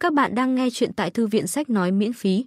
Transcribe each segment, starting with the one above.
Các bạn đang nghe chuyện tại thư viện sách nói miễn phí.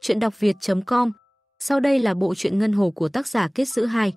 Chuyện đọc việt.com Sau đây là bộ truyện Ngân Hồ của tác giả Kết Sữ 2.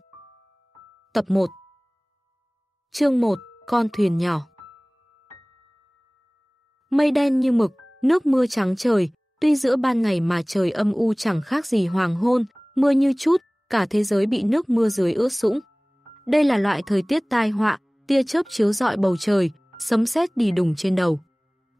Tập 1 Chương 1 Con thuyền nhỏ Mây đen như mực, nước mưa trắng trời, tuy giữa ban ngày mà trời âm u chẳng khác gì hoàng hôn, mưa như chút, cả thế giới bị nước mưa dưới ướt sũng. Đây là loại thời tiết tai họa, tia chớp chiếu rọi bầu trời, sấm sét đi đùng trên đầu.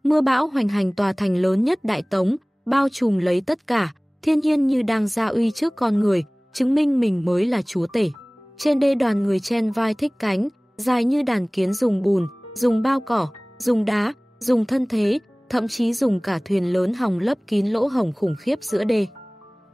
Mưa bão hoành hành tòa thành lớn nhất Đại Tống, bao trùm lấy tất cả, thiên nhiên như đang ra uy trước con người, chứng minh mình mới là chúa tể. Trên đê đoàn người chen vai thích cánh, dài như đàn kiến dùng bùn, dùng bao cỏ, dùng đá, dùng thân thế, thậm chí dùng cả thuyền lớn hòng lấp kín lỗ hồng khủng khiếp giữa đê.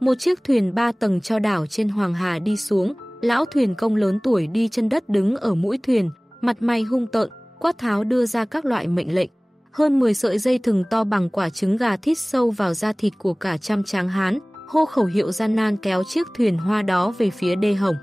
Một chiếc thuyền ba tầng cho đảo trên Hoàng Hà đi xuống, lão thuyền công lớn tuổi đi chân đất đứng ở mũi thuyền, mặt mày hung tợn, quát tháo đưa ra các loại mệnh lệnh. Hơn 10 sợi dây thừng to bằng quả trứng gà thít sâu vào da thịt của cả trăm tráng hán, hô khẩu hiệu gian nan kéo chiếc thuyền hoa đó về phía đê hồng.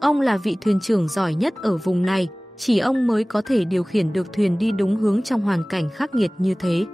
Ông là vị thuyền trưởng giỏi nhất ở vùng này, chỉ ông mới có thể điều khiển được thuyền đi đúng hướng trong hoàn cảnh khắc nghiệt như thế.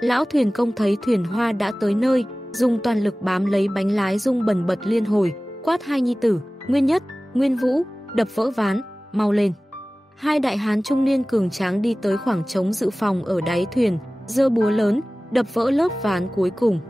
Lão thuyền công thấy thuyền hoa đã tới nơi, dùng toàn lực bám lấy bánh lái rung bần bật liên hồi, quát hai nhi tử, Nguyên Nhất, Nguyên Vũ, đập vỡ ván, mau lên. Hai đại hán trung niên cường tráng đi tới khoảng trống dự phòng ở đáy thuyền, dơ búa lớn, đập vỡ lớp ván cuối cùng.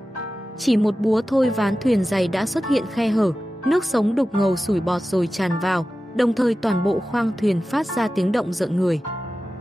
Chỉ một búa thôi ván thuyền dày đã xuất hiện khe hở, nước sống đục ngầu sủi bọt rồi tràn vào, đồng thời toàn bộ khoang thuyền phát ra tiếng động rợn người.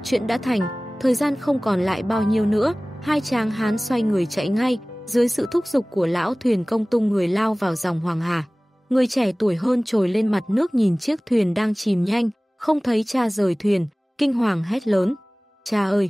Chuyện đã thành, thời gian không còn lại bao nhiêu nữa, hai chàng hán xoay người chạy ngay, dưới sự thúc giục của lão thuyền công tung người lao vào dòng Hoàng Hà. Người trẻ tuổi hơn trồi lên mặt nước nhìn chiếc thuyền đang chìm nhanh, không thấy cha rời thuyền, kinh hoàng hét lớn. Cha ơi!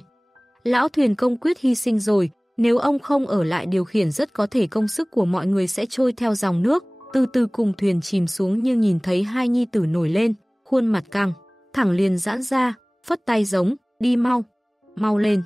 Lão thuyền công quyết hy sinh rồi, nếu ông không ở lại điều khiển rất có thể công sức của mọi người sẽ trôi theo dòng nước, từ từ cùng thuyền chìm xuống nhưng nhìn thấy hai nhi tử nổi lên, khuôn mặt căng, thẳng liền giãn ra, phất tay giống, đi mau, mau lên.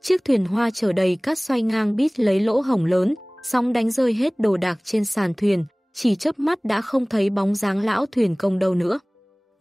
Chiếc thuyền hoa chở đầy cát xoay ngang bít lấy lỗ hổng lớn, sóng đánh rơi hết đồ đạc trên sàn thuyền, chỉ chớp mắt đã không thấy bóng dáng lão thuyền công đâu nữa.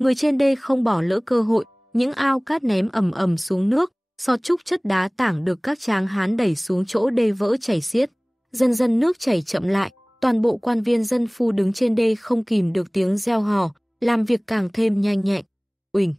Người trên đê không bỏ lỡ cơ hội, những ao cát ném ầm ầm xuống nước, sọt trúc chất đá tảng được các tráng hán đẩy xuống chỗ đê vỡ chảy xiết. Dần dần nước chảy chậm lại, toàn bộ quan viên dân phu đứng trên đê không kìm được tiếng reo hò, làm việc càng thêm nhanh nhẹn. Uỳnh!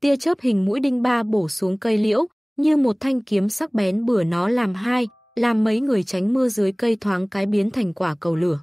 Tia chớp hình mũi đinh ba bổ xuống cây liễu, như một thanh kiếm sắc bén bửa nó làm hai, làm mấy người tránh mưa dưới cây thoáng cái biến thành quả cầu lửa.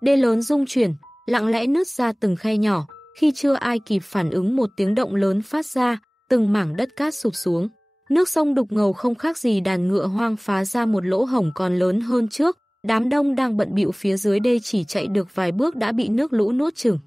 Đê lớn rung chuyển, lặng lẽ nứt ra từng khe nhỏ, khi chưa ai kịp phản ứng một tiếng động lớn phát ra, từng mảng đất cát sụp xuống. Nước sông đục ngầu không khác gì đàn ngựa hoang phá ra một lỗ hổng còn lớn hơn trước, đám đông đang bận bịu phía dưới đây chỉ chạy được vài bước đã bị nước lũ nuốt chửng.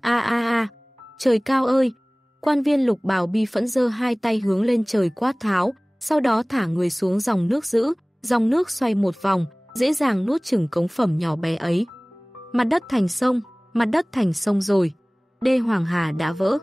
A a a, trời cao ơi! Quan viên lục bào bi phẫn dơ hai tay hướng lên trời quát tháo, sau đó thả người xuống dòng nước giữ, dòng nước xoay một vòng, dễ dàng nuốt chửng cống phẩm nhỏ bé ấy. Mặt đất thành sông, mặt đất thành sông rồi, đê Hoàng Hà đã vỡ.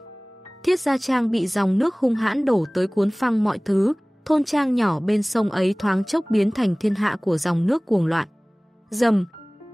Thiết Gia Trang bị dòng nước hung hãn đổ tới cuốn phăng mọi thứ, thôn trang nhỏ bên sông ấy thoáng chốc biến thành thiên hạ của dòng nước cuồng loạn. Dầm,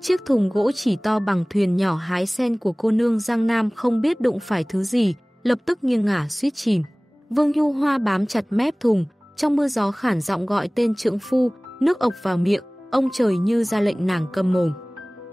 chiếc thùng gỗ chỉ to bằng thuyền nhỏ hái sen của cô nương Giang Nam không biết đụng phải thứ gì, lập tức nghiêng ngả suýt chìm. Vương Nhu Hoa bám chặt mép thùng, trong mưa gió khản giọng gọi tên trượng phu, nước ộc vào miệng, ông trời như ra lệnh nàng cầm mồm.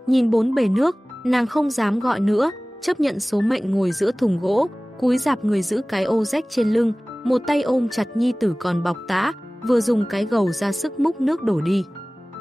Nhìn bốn bề nước, nàng không dám gọi nữa, chấp nhận số mệnh ngồi giữa thùng gỗ, cúi dạp người giữ cái ô rách trên lưng, một tay ôm chặt nhi tử còn bọc tã, vừa dùng cái gầu ra sức múc nước đổ đi.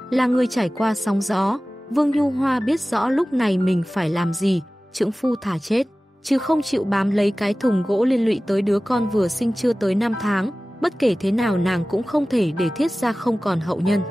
Là người trải qua sóng gió, Vương Nhu Hoa biết rõ lúc này mình phải làm gì, trưởng phu thả chết, chứ không chịu bám lấy cái thùng gỗ liên lụy tới đứa con vừa sinh chưa tới 5 tháng, bất kể thế nào nàng cũng không thể để thiết ra không còn hậu nhân.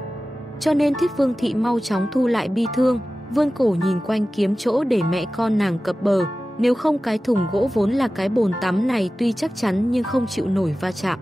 Cho nên thiết vương thị mau chóng thu lại bi thương, vươn cổ nhìn quanh kiếm chỗ để mẹ con nàng cập bờ, nếu không cái thùng gỗ vốn là cái bồn tắm này tuy chắc chắn nhưng không chịu nổi va chạm.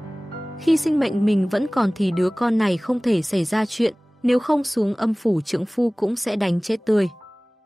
Khi sinh mệnh mình vẫn còn thì đứa con này không thể xảy ra chuyện, nếu không xuống âm phủ trưởng phu cũng sẽ đánh chết tươi.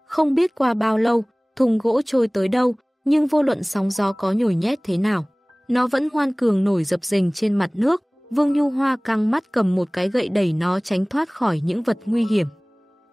Không biết qua bao lâu, thùng gỗ trôi tới đâu, nhưng vô luận sóng gió có nhồi nhét thế nào. Nó vẫn hoan cường nổi dập dình trên mặt nước, Vương Nhu Hoa căng mắt cầm một cái gậy đẩy nó tránh thoát khỏi những vật nguy hiểm.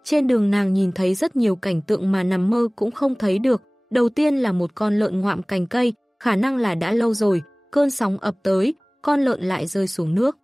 Trên đường nàng nhìn thấy rất nhiều cảnh tượng mà nằm mơ cũng không thấy được. Đầu tiên là một con lợn ngoạm cành cây, khả năng là đã lâu rồi, cơn sóng ập tới, con lợn lại rơi xuống nước.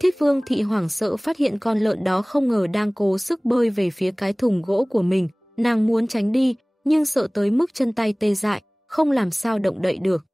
Thiết vương thị hoảng sợ phát hiện con lợn đó không ngờ đang cố sức bơi về phía cái thùng gỗ của mình. Nàng muốn tránh đi, nhưng sợ tới mức chân tay tê dại, không làm sao động đậy được.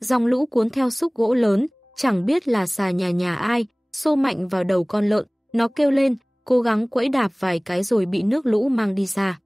Dòng lũ cuốn theo xúc gỗ lớn, chẳng biết là xà nhà nhà ai, xô mạnh vào đầu con lợn, nó kêu lên, cố gắng quẫy đạp vài cái rồi bị nước lũ mang đi xa.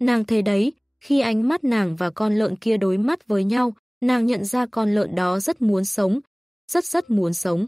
Nàng thế đấy, khi ánh mắt nàng và con lợn kia đối mắt với nhau, nàng nhận ra con lợn đó rất muốn sống, rất rất muốn sống.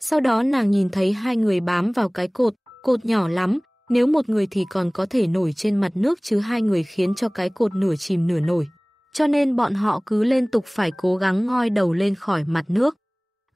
Sau đó nàng nhìn thấy hai người bám vào cái cột, cột nhỏ lắm, nếu một người thì còn có thể nổi trên mặt nước chứ hai người khiến cho cái cột nửa chìm nửa nổi. Cho nên bọn họ cứ liên tục phải cố gắng ngoi đầu lên khỏi mặt nước.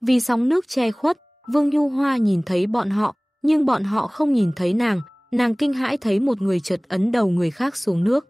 Vì sóng nước che khuất, Vương Nhu Hoa nhìn thấy bọn họ, nhưng bọn họ không nhìn thấy nàng, nàng kinh hãi thấy một người chợt ấn đầu người khác xuống nước.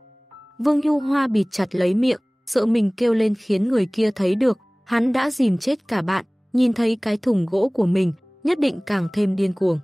Vương Nhu Hoa bịt chặt lấy miệng, sợ mình kêu lên khiến người kia thấy được, hắn đã dìm chết cả bạn, nhìn thấy cái thùng gỗ của mình, nhất định càng thêm điên cuồng.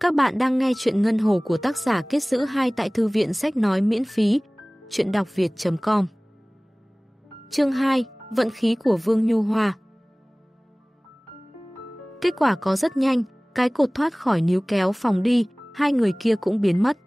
Các bạn đang nghe chuyện Ngân Hồ của tác giả Kết Giữ 2 tại Thư viện Sách Nói miễn phí, chuyện đọc việt.com Chương 2 Vận khí của Vương Nhu Hoa Kết quả có rất nhanh, cái cột thoát khỏi níu kéo phòng đi, hai người kia cũng biến mất.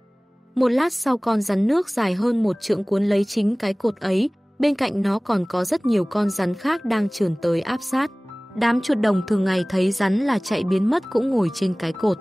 Một lát sau con rắn nước dài hơn một trượng cuốn lấy chính cái cột ấy, bên cạnh nó còn có rất nhiều con rắn khác đang trườn tới áp sát. Đám chuột đồng thường ngày thấy rắn là chạy biến mất cũng ngồi trên cái cột.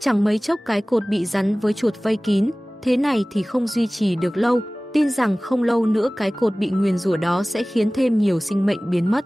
Chẳng mấy chốc cái cột bị rắn với chuột vây kín, thế này thì không duy trì được lâu, tin rằng không lâu nữa cái cột bị nguyền rủa đó sẽ khiến thêm nhiều sinh mệnh biến mất.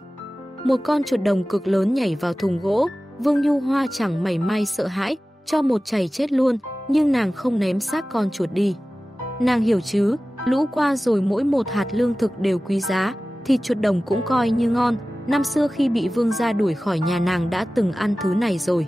Một con chuột đồng cực lớn nhảy vào thùng gỗ, Vương Nhu Hoa chẳng mảy may sợ hãi, cho một chảy chết luôn, nhưng nàng không ném xác con chuột đi. Nàng hiểu chứ, lũ qua rồi mỗi một hạt lương thực đều quý giá, thịt chuột đồng cũng coi như ngon, năm xưa khi bị vương gia đuổi khỏi nhà nàng đã từng ăn thứ này rồi.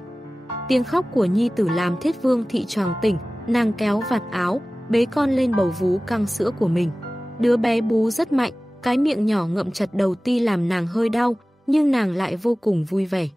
Tiếng khóc của nhi tử làm thiết vương thị tròn tỉnh, nàng kéo vạt áo, bế con lên bầu vú căng sữa của mình. Đứa bé bú rất mạnh, cái miệng nhỏ ngậm chặt đầu ti làm nàng hơi đau, nhưng nàng lại vô cùng vui vẻ.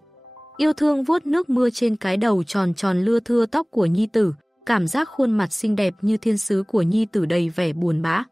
Yêu thương vuốt nước mưa trên cái đầu tròn tròn lưa thưa tóc của nhi tử, cảm giác khuôn mặt xinh đẹp như thiên sứ của nhi tử đầy vẻ buồn bã.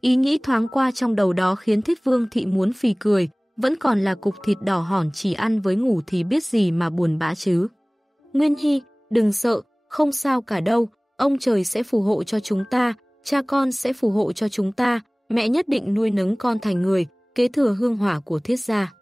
Ý nghĩ thoáng qua trong đầu đó khiến Thiết Vương Thị muốn phì cười, vẫn còn là cục thịt đỏ hỏn chỉ ăn với ngủ thì biết gì mà buồn bã chứ. Nguyên Hy, đừng sợ, không sao cả đâu, ông trời sẽ phù hộ cho chúng ta, cha con sẽ phù hộ cho chúng ta, mẹ nhất định nuôi nấng con thành người, kế thừa hương hỏa của thiết gia.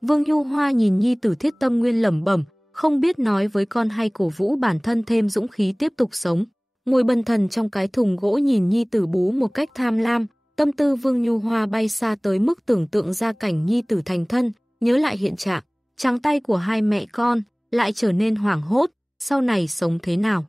Vương Nhu Hoa nhìn Nhi tử thiết tâm nguyên lẩm bẩm, không biết nói với con hay cổ vũ bản thân thêm dũng khí tiếp tục sống. Ngồi bần thần trong cái thùng gỗ nhìn Nhi tử bú một cách tham lam, tâm tư Vương Nhu Hoa bay xa tới mức tưởng tượng ra cảnh Nhi tử thành thân, nhớ lại hiện trạng, trắng tay của hai mẹ con, lại trở nên hoảng hốt, sau này sống thế nào.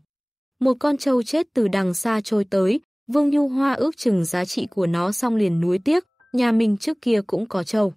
Một con trâu chết từ đằng xa trôi tới, Vương Nhu Hoa ước chừng giá trị của nó xong liền nuối tiếc, nhà mình trước kia cũng có trâu.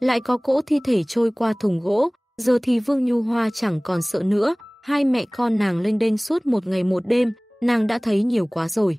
Lại có cỗ thi thể trôi qua thùng gỗ, giờ thì Vương Nhu Hoa chẳng còn sợ nữa, hai mẹ con nàng lên đênh suốt một ngày một đêm, nàng đã thấy nhiều quá rồi.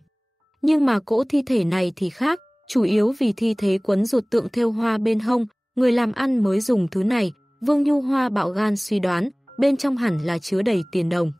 Nhưng mà cỗ thi thể này thì khác, chủ yếu vì thi thế quấn ruột tượng theo hoa bên hông, người làm ăn mới dùng thứ này, Vương Nhu Hoa bạo gan suy đoán, bên trong hẳn là chứa đầy tiền đồng.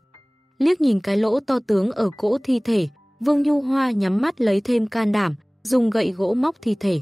Liếc nhìn cái lỗ to tướng ở cỗ thi thể, Vương Nhu Hoa nhắm mắt lấy thêm can đảm, dùng gậy gỗ móc thi thể.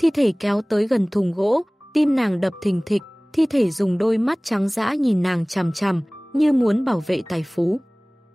Thi thể kéo tới gần thùng gỗ, tim nàng đập thình thịch, thi thể dùng đôi mắt trắng dã nhìn nàng chằm chằm, như muốn bảo vệ tài phú.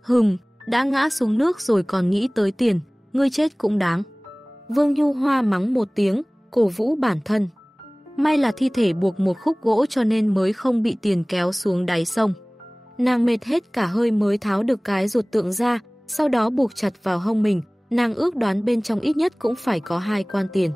Hừm, đã ngã xuống nước rồi còn nghĩ tới tiền, ngươi chết cũng đáng. Vương Nhu Hoa mắng một tiếng, cổ vũ bản thân. May là thi thể buộc một khúc gỗ cho nên mới không bị tiền kéo xuống đáy sông. Nàng mệt hết cả hơi mới tháo được cái ruột tượng ra, sau đó buộc chặt vào hông mình, nàng ước đoán bên trong ít nhất cũng phải có hai quan tiền.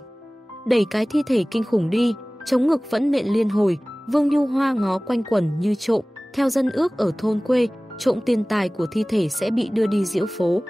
Đẩy cái thi thể kinh khủng đi, chống ngực vẫn nện liên hồi, Vương Nhu Hoa ngó quanh quẩn như trộm, theo dân ước ở thôn quê, trộm tiền tài của thi thể sẽ bị đưa đi diễu phố.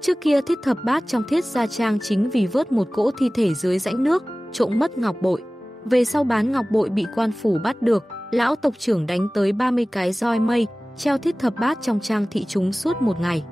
Trước kia thiết thập bát trong thiết gia trang chính vì vớt một cỗ thi thể dưới rãnh nước, trộm mất ngọc bội. Về sau bán ngọc bội bị quan phủ bắt được, lão tộc trưởng đánh tới 30 cái roi mây, treo thiết thập bát trong trang thị chúng suốt một ngày.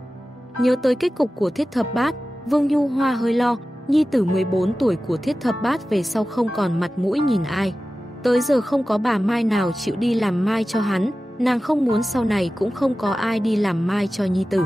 Nhớ tới kết cục của thiết thập bát, Vương Nhu Hoa hơi lo, nhi tử 14 tuổi của thiết thập bát về sau không còn mặt mũi nhìn ai. Tới giờ không có bà Mai nào chịu đi làm mai cho hắn, nàng không muốn sau này cũng không có ai đi làm mai cho nhi tử.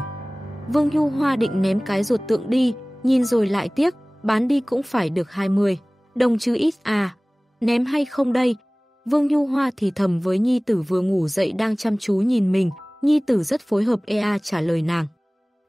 Vương Nhu Hoa định ném cái ruột tượng đi, nhìn rồi lại tiếc, bán đi cũng phải được 20. Đồng chứ ít à, ném hay không đây? Vương Nhu Hoa thì thầm với Nhi Tử vừa ngủ dậy đang chăm chú nhìn mình, Nhi Tử rất phối hợp EA trả lời nàng.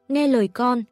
Nghe lời con,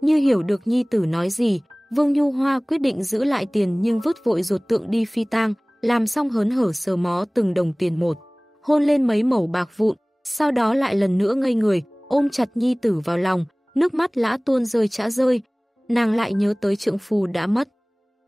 như hiểu được Nhi Tử nói gì, Vương Nhu Hoa quyết định giữ lại tiền nhưng vứt vội ruột tượng đi phi tang, làm xong hớn hở sờ mó từng đồng tiền một. Hôn lên mấy mẩu bạc vụn, sau đó lại lần nữa ngây người, ôm chặt Nhi Tử vào lòng, nước mắt lã tuôn rơi chã rơi. Nàng lại nhớ tới trượng phù đã mất.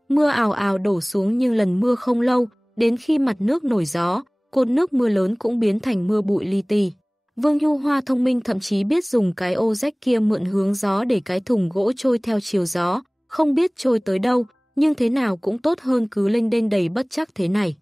Mưa ào ào đổ xuống nhưng lần mưa không lâu, đến khi mặt nước nổi gió, cột nước mưa lớn cũng biến thành mưa bụi li ti. Vương Nhu Hoa thông minh thậm chí biết dùng cái ô rách kia mượn hướng gió để cái thùng gỗ trôi theo chiều gió, không biết trôi tới đâu, nhưng thế nào cũng tốt hơn cứ lênh đênh đầy bất chắc thế này.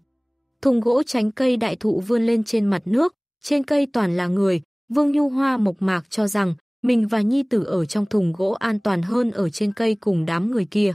Thùng gỗ tránh cây đại thụ vươn lên trên mặt nước, trên cây toàn là người, Vương Nhu Hoa mộc mạc cho rằng mình và Nhi Tử ở trong thùng gỗ an toàn hơn ở trên cây cùng đám người kia.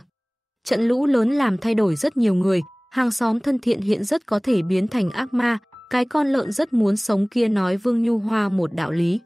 Trận lũ lớn làm thay đổi rất nhiều người, hàng xóm thân thiện hiện rất có thể biến thành ác ma, cái con lợn rất muốn sống kia nói Vương Nhu Hoa một đạo lý.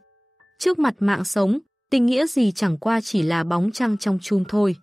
Trước mặt mạng sống, tình nghĩa gì chẳng qua chỉ là bóng trăng trong chum thôi.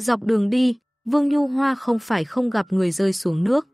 Dọc đường đi, Vương Nhu Hoa không phải không gặp người rơi xuống nước.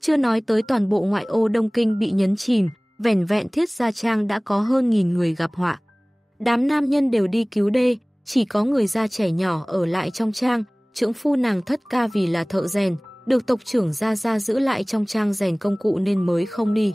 Chưa nói tới toàn bộ ngoại ô Đông Kinh bị nhấn chìm, vẻn vẹn thiết gia trang đã có hơn nghìn người gặp họa. Đám nam nhân đều đi cứu đê, chỉ có người da trẻ nhỏ ở lại trong trang, trưởng phu nàng thất ca vì là thợ rèn, được tộc trưởng Gia Gia giữ lại trong trang rèn công cụ nên mới không đi.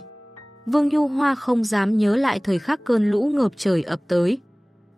Vương Nhu Hoa không dám nhớ lại thời khắc cơn lũ ngợp trời ập tới.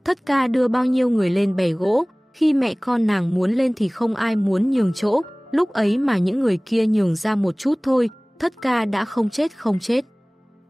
Thất ca đưa bao nhiêu người lên bè gỗ, khi mẹ con nàng muốn lên thì không ai muốn nhường chỗ, lúc ấy mà những người kia nhường ra một chút thôi, thất ca đã không chết không chết.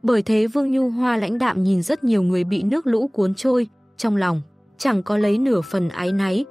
Bởi thế Vương Nhu Hoa lãnh đạm nhìn rất nhiều người bị nước lũ cuốn trôi, trong lòng, chẳng có lấy nửa phần ái náy.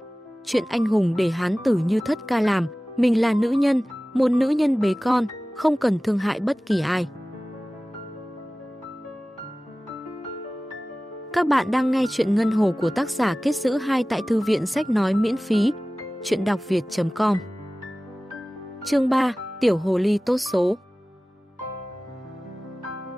Chuyện anh hùng để hán tử như thất ca làm, mình là nữ nhân, một nữ nhân bế con, không cần thương hại bất kỳ ai. Các bạn đang nghe chuyện Ngân Hồ của tác giả Kết Giữ 2 tại Thư viện Sách Nói miễn phí, chuyện đọc việt.com Chương 3 Tiểu Hồ Ly Tốt Số.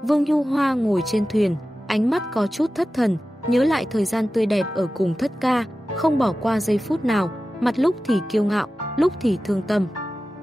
Vương Nhu Hoa ngồi trên thuyền, ánh mắt có chút thất thần, nhớ lại thời gian tươi đẹp ở cùng thất ca, không bỏ qua giây phút nào, mặt lúc thì kiêu ngạo, lúc thì thương tâm.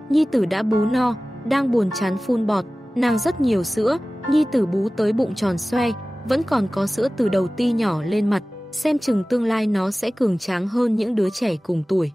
Nhi tử đã bú no, đang buồn chán phun bọt, nàng rất nhiều sữa, Nhi tử bú tới bụng tròn xoay, vẫn còn có sữa từ đầu ti nhỏ lên mặt, xem chừng tương lai nó sẽ cường tráng hơn những đứa trẻ cùng tuổi.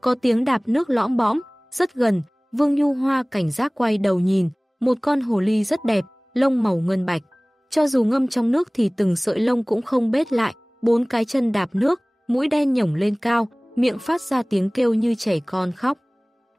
Có tiếng đạp nước lõm bõm, rất gần, Vương Nhu Hoa cảnh giác quay đầu nhìn, một con hồ ly rất đẹp, lông màu ngân bạch. Cho dù ngâm trong nước thì từng sợi lông cũng không bết lại, bốn cái chân đạp nước, mũi đen nhổng lên cao, miệng phát ra tiếng kêu như trẻ con khóc.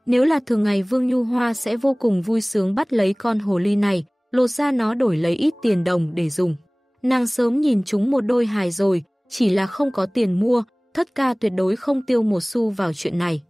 Nếu là thường ngày Vương Nhu Hoa sẽ vô cùng vui sướng bắt lấy con hồ ly này, lột ra nó đổi lấy ít tiền đồng để dùng. Nàng sớm nhìn chúng một đôi hài rồi, chỉ là không có tiền mua, thất ca tuyệt đối không tiêu một xu vào chuyện này.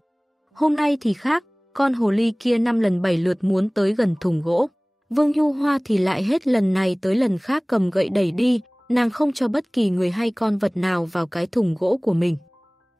Hôm nay thì khác, con hồ ly kia năm lần bảy lượt muốn tới gần thùng gỗ. Vương Nhu Hoa thì lại hết lần này tới lần khác cầm gậy đẩy đi, nàng không cho bất kỳ người hay con vật nào vào cái thùng gỗ của mình.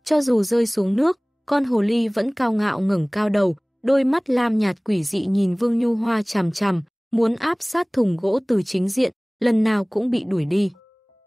Cho dù rơi xuống nước, con hồ ly vẫn cao ngạo ngẩng cao đầu, đôi mắt lam nhạt quỷ dị nhìn Vương Nhu Hoa chằm chằm, muốn áp sát thùng gỗ từ chính diện, lần nào cũng bị đuổi đi.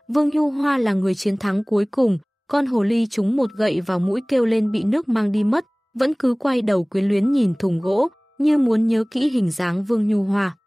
Vương Nhu Hoa là người chiến thắng cuối cùng, con hồ ly trúng một gậy vào mũi kêu lên bị nước mang đi mất, vẫn cứ quay đầu quyến luyến nhìn thùng gỗ, như muốn nhớ kỹ hình dáng Vương Nhu Hoa.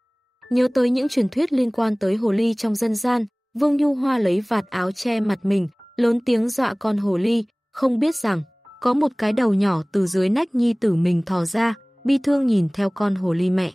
Nhớ tới những truyền thuyết liên quan tới hồ ly trong dân gian, Vương Nhu Hoa lấy vạt áo che mặt mình, lớn tiếng dọa con hồ ly, không biết rằng có một cái đầu nhỏ từ dưới nách nhi tử mình thò ra, bi thương nhìn theo con hồ ly mẹ.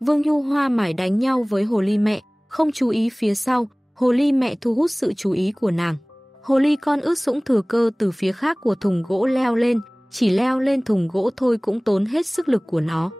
Vương Nhu Hoa mải đánh nhau với hồ ly mẹ, không chú ý phía sau, hồ ly mẹ thu hút sự chú ý của nàng. Hồ ly con ướt sũng thừa cơ từ phía khác của thùng gỗ leo lên, chỉ leo lên thùng gỗ thôi cũng tốn hết sức lực của nó.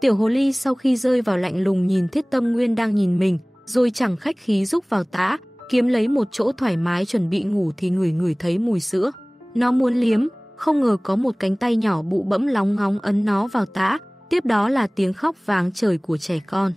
Tiểu hồ ly sau khi rơi vào lạnh lùng nhìn thiết tâm nguyên đang nhìn mình, rồi chẳng khách khí rúc vào tã, kiếm lấy một chỗ thoải mái chuẩn bị ngủ thì ngửi ngửi thấy mùi sữa. Nó muốn liếm, không ngờ có một cánh tay nhỏ bụ bẫm lóng ngóng ấn nó vào tã, tiếp đó là tiếng khóc váng trời của trẻ con.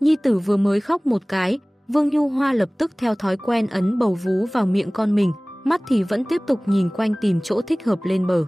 Nhi tử vừa mới khóc một cái, Vương Nhu Hoa lập tức theo thói quen ấn bầu vú vào miệng con mình, mắt thì vẫn tiếp tục nhìn quanh tìm chỗ thích hợp lên bờ.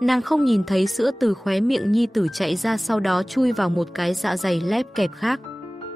Nàng không nhìn thấy sữa từ khóe miệng Nhi tử chạy ra sau đó chui vào một cái dạ dày lép kẹp khác.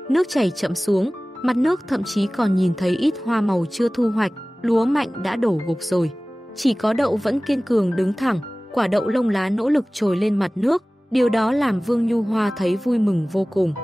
Nước chảy chậm xuống, mặt nước thậm chí còn nhìn thấy ít hoa màu chưa thu hoạch, lúa mạnh đã đổ gục rồi. Chỉ có đậu vẫn kiên cường đứng thẳng, quả đậu lông lá nỗ lực trồi lên mặt nước, điều đó làm Vương Nhu Hoa thấy vui mừng vô cùng.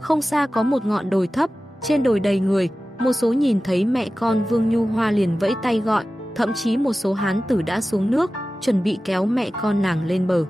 Không xa có một ngọn đồi thấp, trên đồi đầy người, một số nhìn thấy mẹ con Vương Nhu Hoa liền vẫy tay gọi, thậm chí một số hán tử đã xuống nước, chuẩn bị kéo mẹ con nàng lên bờ.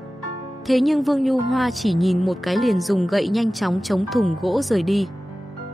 Thế nhưng Vương Nhu Hoa chỉ nhìn một cái liền dùng gậy nhanh chóng chống thùng gỗ rời đi.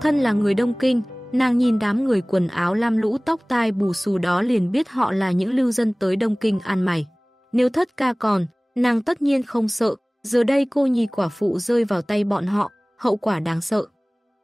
Thân là người Đông Kinh, nàng nhìn đám người quần áo lam lũ tóc tai bù xù đó liền biết họ là những lưu dân tới Đông Kinh ăn mày. Nếu thất ca còn, nàng tất nhiên không sợ, giờ đây cô nhi quả phụ rơi vào tay bọn họ, hậu quả đáng sợ.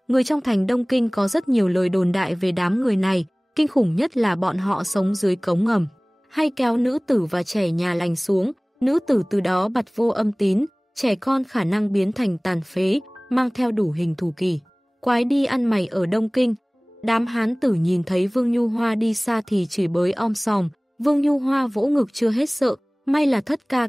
Người trong thành Đông Kinh có rất nhiều lời đồn đại về đám người này, kinh khủng nhất là bọn họ sống dưới cống ngầm. Hay kéo nữ tử và trẻ nhà lành xuống, nữ tử từ đó bật vô âm tín, trẻ con khả năng biến thành tàn phế, mang theo đủ hình thù kỳ. Quái đi ăn mày ở Đông Kinh, đám hán tử nhìn thấy Vương Nhu Hoa đi xa thì chửi bới om sòm, Vương Nhu Hoa vỗ ngực chưa hết sợ, may là thất ca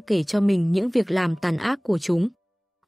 kể cho mình những việc làm tàn ác của chúng.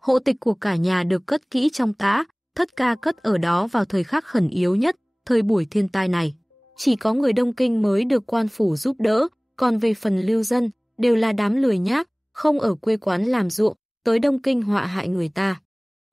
Hộ tịch của cả nhà được cất kỹ trong tã, thất ca cất ở đó vào thời khắc khẩn yếu nhất, thời buổi thiên tai này. Chỉ có người Đông Kinh mới được quan phủ giúp đỡ, còn về phần lưu dân, đều là đám lười nhác, không ở quê quán làm ruộng, tới Đông Kinh họa hại người ta.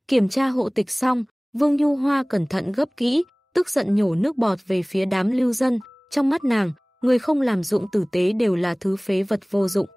Kiểm tra hộ tịch xong, Vương Nhu Hoa cẩn thận gấp kỹ, tức giận nhổ nước bọt về phía đám lưu dân, trong mắt nàng, người không làm dụng tử tế đều là thứ phế vật vô dụng.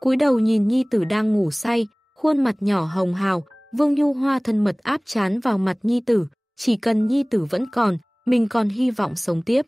cúi đầu nhìn Nhi tử đang ngủ say, khuôn mặt nhỏ hồng hào, Vương Nhu Hoa thân mật áp chán vào mặt Nhi tử, chỉ cần Nhi tử vẫn còn, mình còn hy vọng sống tiếp.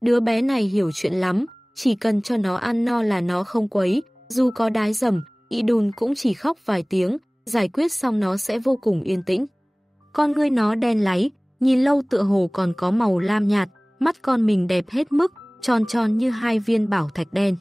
Đứa bé này hiểu chuyện lắm, chỉ cần cho nó ăn no là nó không quấy, dù có đái dầm, y đùn cũng chỉ khóc vài tiếng, giải quyết xong nó sẽ vô cùng yên tĩnh. Con ngươi nó đen láy, nhìn lâu tựa hồ còn có màu lam nhạt, mắt con mình đẹp hết mức, tròn tròn như hai viên bảo thạch đen.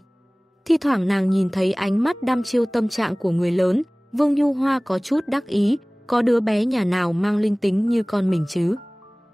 Thi thoảng nàng nhìn thấy ánh mắt đam chiêu tâm trạng của người lớn, Vương Nhu Hoa có chút đắc ý, có đứa bé nhà nào mang linh tính như con mình chứ.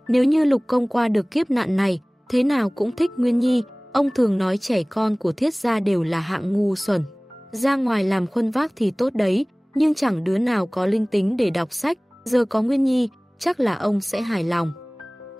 Nếu như lục công qua được kiếp nạn này, thế nào cũng thích Nguyên Nhi, ông thường nói trẻ con của thiết gia đều là hạng ngu xuẩn. Ra ngoài làm khuân vác thì tốt đấy, nhưng chẳng đứa nào có linh tính để đọc sách, giờ có Nguyên Nhi, chắc là ông sẽ hài lòng.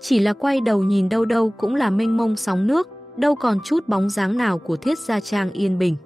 Chỉ là quay đầu nhìn đâu đâu cũng là mênh mông sóng nước, đâu còn chút bóng dáng nào của thiết gia trang yên bình.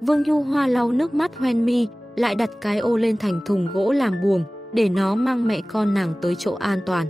Vương Nhu Hoa lau nước mắt hoen mi, lại đặt cái ô lên thành thùng gỗ làm buồng, để nó mang mẹ con nàng tới chỗ an toàn.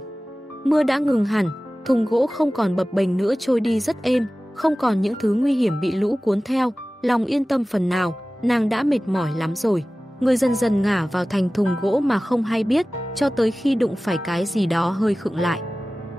Mưa đã ngừng hẳn, thùng gỗ không còn bập bềnh nữa trôi đi rất êm, không còn những thứ nguy hiểm bị lũ cuốn theo, lòng yên tâm phần nào, nàng đã mệt mỏi lắm rồi. Người dần dần ngả vào thành thùng gỗ mà không hay biết, cho tới khi đụng phải cái gì đó hơi khựng lại.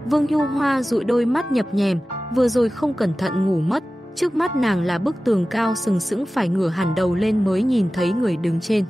Vương Nhu Hoa dụi đôi mắt nhập nhèm, vừa rồi không cẩn thận ngủ mất, trước mắt nàng là bức tường cao sừng sững phải ngửa hẳn đầu lên mới nhìn thấy người đứng trên.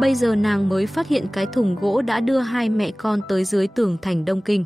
Bây giờ nàng mới phát hiện cái thùng gỗ đã đưa hai mẹ con tới dưới tường thành Đông Kinh.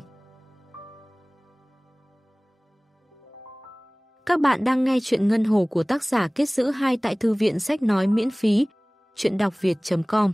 Các bạn đang nghe chuyện Ngân Hồ của tác giả Kết Giữ 2 tại Thư viện Sách Nói miễn phí, chuyện đọc việt.com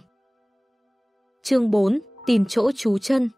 Chương 4 Tìm chỗ trú chân.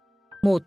1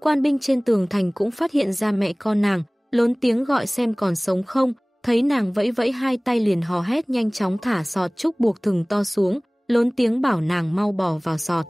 Quan binh trên tường thành cũng phát hiện ra mẹ con nàng, lớn tiếng gọi xem còn sống không, thấy nàng vẫy vẫy hai tay liền hò hét nhanh chóng thả sọt trúc buộc thừng to xuống, lớn tiếng bảo nàng mau bỏ vào sọt.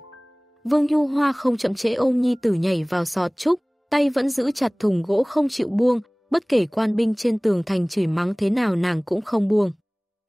Vương Nhu Hoa không chậm trễ ôm nhi tử nhảy vào sọt trúc, tay vẫn giữ chặt thùng gỗ không chịu buông, bất kể quan binh trên tường thành chửi mắng thế nào nàng cũng không buông.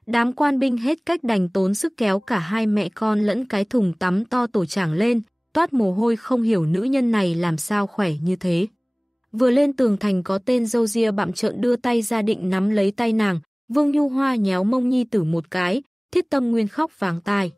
Đám quan binh hết cách đành tốn sức kéo cả hai mẹ con lẫn cái thùng tắm to tổ trảng lên, toát mồ hôi không hiểu nữ nhân này làm sao khỏe như thế. Vừa lên tường thành có tên dâu ria bạm trợn đưa tay ra định nắm lấy tay nàng, Vương Nhu Hoa nhéo mông nhi tử một cái, thiết tâm nguyên khóc vàng tai.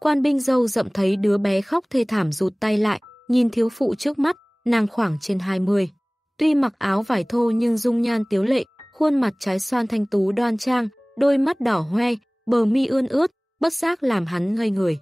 Quan binh dâu dậm thấy đứa bé khóc thê thảm rụt tay lại, nhìn thiếu phụ trước mắt, nàng khoảng trên 20. Tuy mặc áo vải thô nhưng dung nhan tiếu lệ, khuôn mặt trái xoan thanh tú đoan trang, đôi mắt đỏ hoe, bờ mi ươn ướt, bất giác làm hắn ngây người.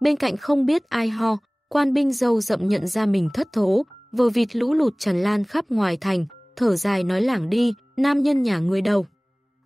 Bên cạnh không biết ai ho, quan binh dâu dậm nhận ra mình thất thố, vừa vịt lũ lụt tràn lan khắp ngoài thành, thở dài nói lảng đi, nam nhân nhà người đầu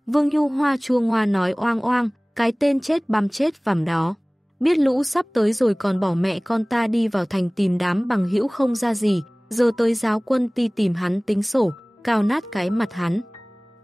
Vương Nhu Hoa chua ngoa nói oang oang, cái tên chết băm chết vằm đó. Biết lũ sắp tới rồi còn bỏ mẹ con ta đi vào thành tìm đám bằng hữu không ra gì, giờ tới giáo quân ti tìm hắn tính sổ, cào nát cái mặt hắn.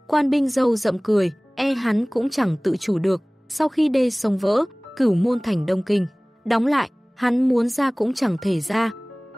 Quan binh dâu rậm cười, e hắn cũng chẳng tự chủ được, sau khi đê sông vỡ, cửu môn thành Đông Kinh. Đóng lại, hắn muốn ra cũng chẳng thể ra.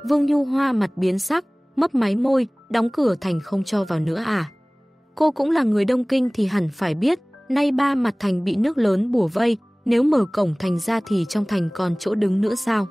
Vương Nhu Hoa mặt biến sắc, mấp máy môi, đóng cửa thành không cho vào nữa à. Cô cũng là người Đông Kinh thì hẳn phải biết, nay ba mặt thành bị nước lớn bùa vây, nếu mở cổng thành ra thì trong thành còn chỗ đứng nữa sao?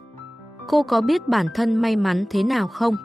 cô có biết bản thân may mắn thế nào không?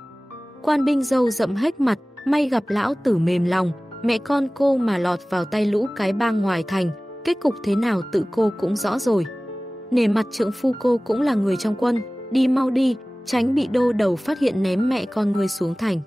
Quan binh dâu rậm hết mặt, may gặp lão tử mềm lòng, mẹ con cô mà lọt vào tay lũ cái bang ngoài thành, kết cục thế nào tự cô cũng rõ rồi. Nề mặt trượng phu cô cũng là người trong quân, đi mau đi, tránh bị đô đầu phát hiện ném mẹ con ngươi xuống thành.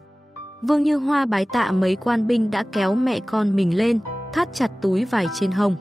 Vương Như Hoa bái tạ mấy quan binh đã kéo mẹ con mình lên, thắt chặt túi vải trên hông.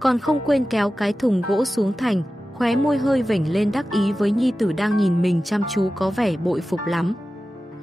Còn không quên kéo cái thùng gỗ xuống thành, khóe môi hơi vểnh lên đắc ý với nhi tử đang nhìn mình chăm chú có vẻ bội phục lắm.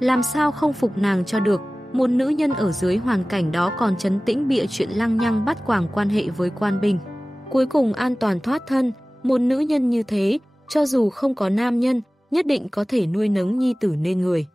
Làm sao không phục nàng cho được, một nữ nhân ở dưới hoàn cảnh đó còn chấn tĩnh bịa chuyện lăng nhăng bắt quảng quan hệ với quan binh. Cuối cùng an toàn thoát thân, một nữ nhân như thế, cho dù không có nam nhân, nhất định có thể nuôi nấng nhi tử nên người.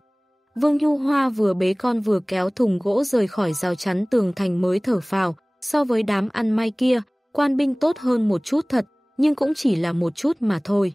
Vương Nhu Hoa vừa bế con vừa kéo thùng gỗ rời khỏi rào chắn tường thành mới thở phào, so với đám ăn may kia, quan binh tốt hơn một chút thật, nhưng cũng chỉ là một chút mà thôi.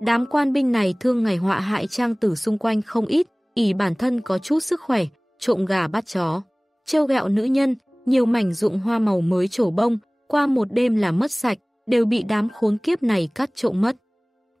Đám quan binh này thương ngày họa hại trang tử xung quanh không ít, ỷ bản thân có chút sức khỏe, trộm gà bắt chó. Trêu gẹo nữ nhân, nhiều mảnh dụng hoa màu mới trổ bông, qua một đêm là mất sạch, đều bị đám khốn kiếp này cắt trộm mất.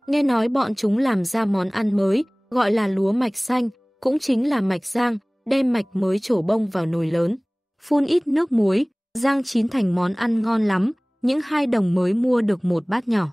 Nghe nói bọn chúng làm ra món ăn mới, gọi là lúa mạch xanh, cũng chính là mạch giang, đem mạch mới trổ bông vào nồi lớn. Phun ít nước muối, giang chín thành món ăn ngon lắm, những hai đồng mới mua được một bát nhỏ.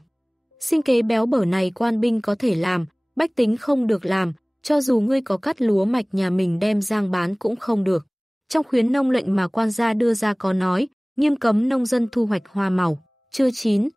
Sinh kế béo bở này quan binh có thể làm, bách tính không được làm, cho dù ngươi có cắt lúa mạch nhà mình đem giang bán cũng không được. Trong khuyến nông lệnh mà quan gia đưa ra có nói, nghiêm cấm nông dân thu hoạch hoa màu, chưa chín.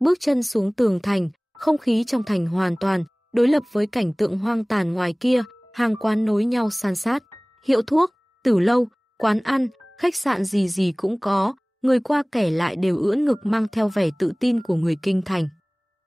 Bước chân xuống tường thành, không khí trong thành hoàn toàn, đối lập với cảnh tượng hoang tàn ngoài kia, hàng quán nối nhau san sát. Hiệu thuốc, tử lâu, quán ăn, khách sạn gì gì cũng có, người qua kẻ lại đều ưỡn ngực mang theo vẻ tự tin của người kinh thành.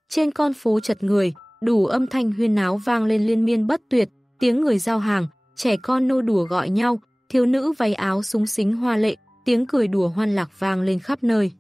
Trên con phố chật người, đủ âm thanh huyên náo vang lên liên miên bất tuyệt, tiếng người giao hàng, trẻ con nô đùa gọi nhau, thiếu nữ váy áo súng xính hoa lệ, tiếng cười đùa hoan lạc vang lên khắp nơi.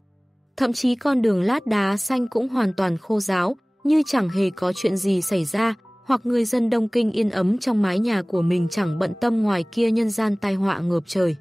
Thậm chí con đường lát đá xanh cũng hoàn toàn khô giáo, như chẳng hề có chuyện gì xảy ra, hoặc người dân Đông Kinh yên ấm trong mái nhà của mình chẳng bận tâm ngoài kia nhân gian tai họa ngợp trời.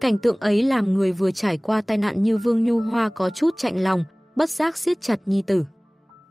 Cảnh tượng ấy làm người vừa trải qua tai nạn như Vương Nhu Hoa có chút chạnh lòng, bất giác siết chặt nhi tử.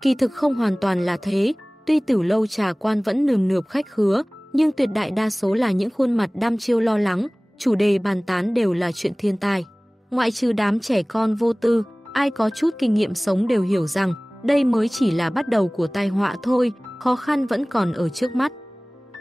Kỳ thực không hoàn toàn là thế, tuy tử lâu trà quan vẫn nườm nượp khách khứa, nhưng tuyệt đại đa số là những khuôn mặt đam chiêu lo lắng, chủ đề bàn tán đều là chuyện thiên tai. Ngoại trừ đám trẻ con vô tư, ai có chút kinh nghiệm sống đều hiểu rằng đây mới chỉ là bắt đầu của tai họa thôi, khó khăn vẫn còn ở trước mắt.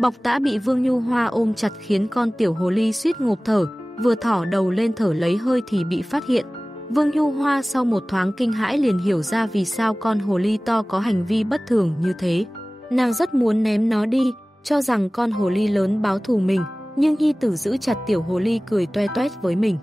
Bọc tã bị Vương Nhu Hoa ôm chặt khiến con tiểu hồ ly suýt ngộp thở, vừa thỏ đầu lên thở lấy hơi thì bị phát hiện. Vương Nhu Hoa sau một thoáng kinh hãi liền hiểu ra vì sao con hồ ly to có hành vi bất thường như thế. Nàng rất muốn ném nó đi, cho rằng con hồ ly lớn báo thù mình, nhưng nhi tử giữ chặt tiểu hồ ly cười toe toét với mình.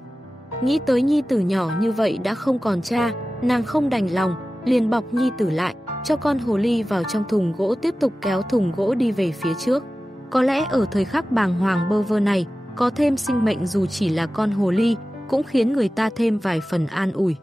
Nghĩ tới nhi tử nhỏ như vậy đã không còn cha, nàng không đành lòng, liền bọc nhi tử lại, cho con hồ ly vào trong thùng gỗ tiếp tục kéo thùng gỗ đi về phía trước. Có lẽ ở thời khắc bàng hoàng bơ vơ này, có thêm sinh mệnh dù chỉ là con hồ ly, cũng khiến người ta thêm vài phần an ủi.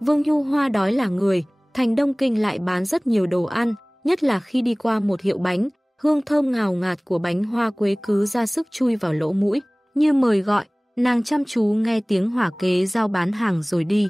Vương Nhu Hoa đói là người, thành Đông Kinh lại bán rất nhiều đồ ăn, nhất là khi đi qua một hiệu bánh, hương thơm ngào ngạt của bánh hoa quế cứ ra sức chui vào lỗ mũi, như mời gọi, nàng chăm chú nghe tiếng hỏa kế giao bán hàng rồi đi.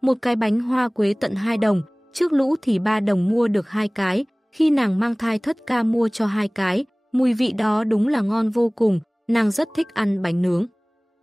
Một cái bánh hoa quế tận 2 đồng, trước lũ thì 3 đồng mua được hai cái, khi nàng mang thai thất ca mua cho hai cái, mùi vị đó đúng là ngon vô cùng, nàng rất thích ăn bánh nướng.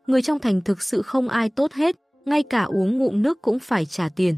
Người trong thành thực sự không ai tốt hết, ngay cả uống ngụm nước cũng phải trả tiền.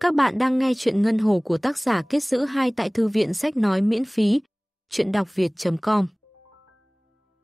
Các bạn đang nghe chuyện Ngân Hồ của tác giả Kết Giữ 2 tại Thư viện Sách Nói miễn phí, chuyện đọc việt.com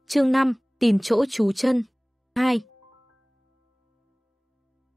Chương 5 Tìm chỗ trú chân 2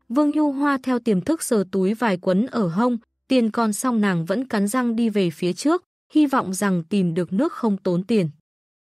Vương Nhu Hoa theo tiềm thức sờ túi vài quấn ở hông, tiền còn xong nàng vẫn cắn răng đi về phía trước, hy vọng rằng tìm được nước không tốn tiền.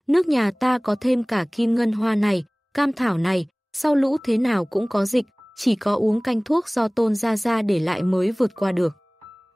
Nước nhà ta có thêm cả kim ngân hoa này, cam thảo này, sau lũ thế nào cũng có dịch, chỉ có uống canh thuốc do tôn ra ra để lại mới vượt qua được.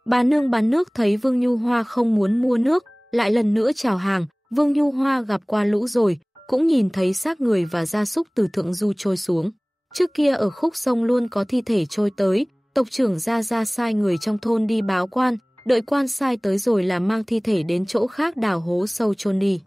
Bà nương bán nước thấy Vương Nhu Hoa không muốn mua nước, lại lần nữa chào hàng, Vương Nhu Hoa gặp qua lũ rồi, cũng nhìn thấy xác người và gia súc từ thượng du trôi xuống. Trước kia ở khúc sông luôn có thi thể trôi tới, tộc trưởng ra ra sai người trong thôn đi báo quan, đợi quan sai tới rồi là mang thi thể đến chỗ khác đào hố sâu chôn đi.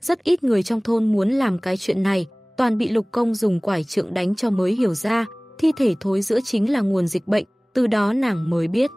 Rất ít người trong thôn muốn làm cái chuyện này, toàn bị lục công dùng quải trượng đánh cho mới hiểu ra, thi thể thối giữa chính là nguồn dịch bệnh, từ đó nàng mới biết.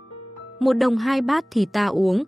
một đồng hai bát thì ta uống.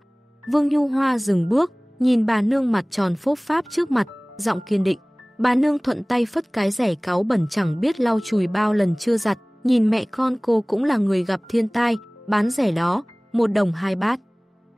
Vương Nhu Hoa dừng bước, nhìn bà nương mặt tròn phốt pháp trước mặt, giọng kiên định. Bà nương thuận tay phất cái rẻ cáo bẩn chẳng biết lau chùi bao lần chưa giặt, nhìn mẹ con cô cũng là người gặp thiên tai, bán rẻ đó, một đồng hai bát.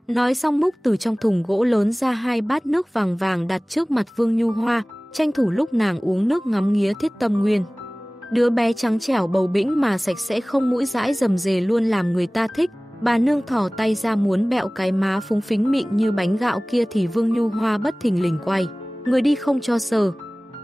Nói xong múc từ trong thùng gỗ lớn ra hai bát nước vàng vàng đặt trước mặt Vương Nhu Hoa, tranh thủ lúc nàng uống nước ngắm nghía thiết tâm nguyên. Đứa bé trắng trẻo bầu bĩnh mà sạch sẽ không mũi dãi dầm dề luôn làm người ta thích. Bà nương thỏ tay ra muốn bẹo cái má phúng phính mịn như bánh gạo kia thì Vương Nhu Hoa bất thình lình quay. Người đi không cho sờ.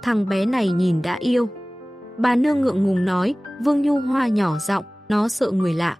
Thằng bé này nhìn đã yêu. Bà nương ngượng ngùng nói, Vương Nhu Hoa nhỏ giọng, nó sợ người lạ.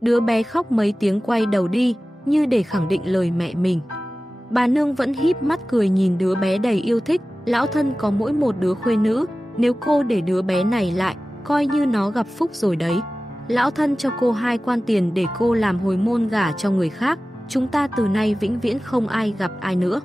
Đứa bé khóc mấy tiếng quay đầu đi, như để khẳng định lời mẹ mình. Bà nương vẫn híp mắt cười nhìn đứa bé đầy yêu thích, lão thân có mỗi một đứa khuê nữ, nếu cô để đứa bé này lại, coi như nó gặp phúc rồi đấy. Lão thân cho cô hai quan tiền để cô làm hồi môn gả cho người khác, chúng ta từ nay vĩnh viễn không ai gặp ai nữa.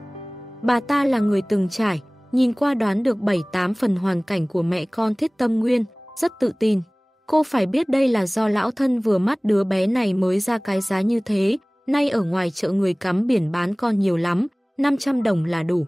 Bà ta là người từng trải, nhìn qua đoán được 7-8 phần hoàn cảnh của mẹ con thiết tâm nguyên, rất tự tin. Cô phải biết đây là do lão thân vừa mắt đứa bé này mới ra cái giá như thế, nay ở ngoài chợ người cắm biển bán con nhiều lắm, 500 đồng là đủ.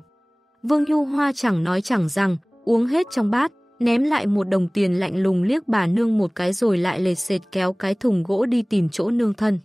Vương Nhu Hoa chẳng nói chẳng rằng, uống hết trong bát, ném lại một đồng tiền lạnh lùng liếc bà nương một cái rồi lại lệt sệt kéo cái thùng gỗ đi tìm chỗ nương thân.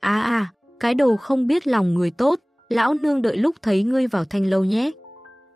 À à, cái đồ không biết lòng người tốt, lão nương đợi lúc thấy ngươi vào thanh lâu nhé.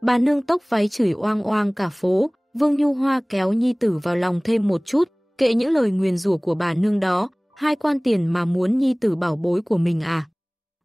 Bà nương tóc váy chửi oang oang cả phố, Vương Nhu Hoa kéo nhi tử vào lòng thêm một chút, kệ những lời nguyền rủa của bà nương đó, hai quan tiền mà muốn nhi tử bảo bối của mình à.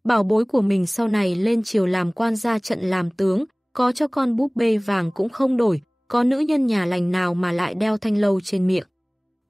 Bảo bối của mình sau này lên chiều làm quan ra trận làm tướng, có cho con búp bê vàng cũng không đổi, có nữ nhân nhà lành nào mà lại đeo thanh lâu trên miệng.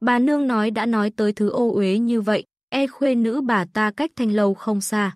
Bà nương nói đã nói tới thứ ô uế như vậy, e khuê nữ bà ta cách thanh lâu không xa.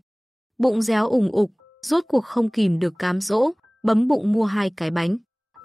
Bụng réo ủng ục, rốt cuộc không kìm được cám dỗ, bấm bụng mua hai cái bánh.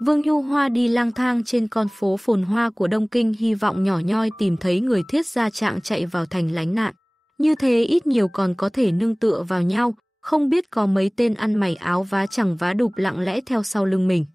Vương Nhu Hoa đi lang thang trên con phố phồn hoa của Đông Kinh hy vọng nhỏ nhoi tìm thấy người thiết gia trạng chạy vào thành lánh nạn. Như thế ít nhiều còn có thể nương tựa vào nhau, không biết có mấy tên ăn mày áo vá chẳng vá đục lặng lẽ theo sau lưng mình.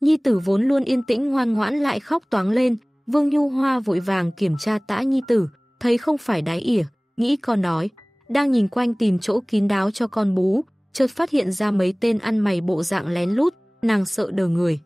Nhi tử vốn luôn yên tĩnh ngoan ngoãn lại khóc toáng lên, Vương Nhu Hoa vội vàng kiểm tra tã Nhi tử, thấy không phải đáy ỉa, nghĩ con nói, đang nhìn quanh tìm chỗ kín đáo cho con bú, chợt phát hiện ra mấy tên ăn mày bộ dạng lén lút, nàng sợ đờ người.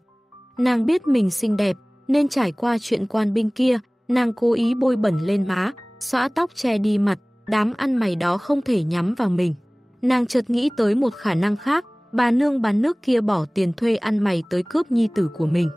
Nàng biết mình xinh đẹp, nên trải qua chuyện quan binh kia, nàng cố ý bôi bẩn lên má, xóa tóc che đi mặt, đám ăn mày đó không thể nhắm vào mình. Nàng chợt nghĩ tới một khả năng khác, bà nương bán nước kia bỏ tiền thuê ăn mày tới cướp nhi tử của mình.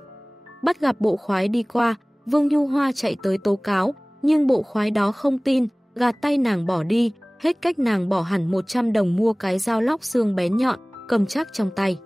Bắt gặp bộ khoái đi qua, Vương Nhu Hoa chạy tới tố cáo, nhưng bộ khoái đó không tin, gạt tay nàng bỏ đi, hết cách nàng bỏ hẳn 100 đồng mua cái dao lóc xương bén nhọn, cầm chắc trong tay.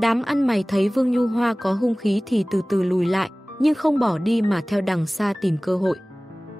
Đám ăn mày thấy Vương Nhu Hoa có hung khí thì từ từ lùi lại, nhưng không bỏ đi mà theo đằng xa tìm cơ hội.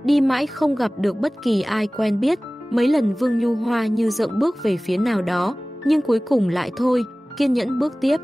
Đi mãi không gặp được bất kỳ ai quen biết, mấy lần Vương Nhu Hoa như rộng bước về phía nào đó, nhưng cuối cùng lại thôi, kiên nhẫn bước tiếp.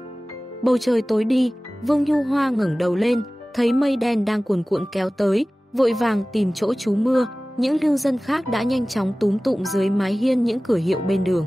Bầu trời tối đi, Vương Nhu Hoa ngẩng đầu lên, thấy mây đen đang cuồn cuộn kéo tới, vội vàng tìm chỗ trú mưa, những lưu dân khác đã nhanh chóng túm tụm dưới mái hiên những cửa hiệu bên đường.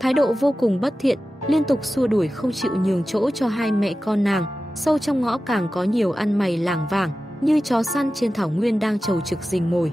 Thái độ vô cùng bất thiện, liên tục xua đuổi không chịu nhường chỗ cho hai mẹ con nàng, sâu trong ngõ càng có nhiều ăn mày làng vàng, như chó săn trên thảo nguyên đang trầu trực rình mồi.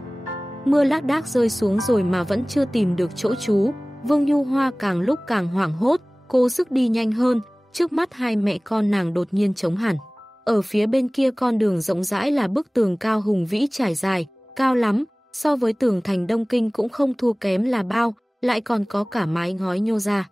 Mưa lác đác rơi xuống rồi mà vẫn chưa tìm được chỗ trú, Vương Nhu Hoa càng lúc càng hoảng hốt, cô sức đi nhanh hơn, trước mắt hai mẹ con nàng đột nhiên chống hẳn. Ở phía bên kia con đường rộng rãi là bức tường cao hùng vĩ trải dài, cao lắm, so với tường thành Đông Kinh cũng không thua kém là bao, lại còn có cả mái ngói nhô ra.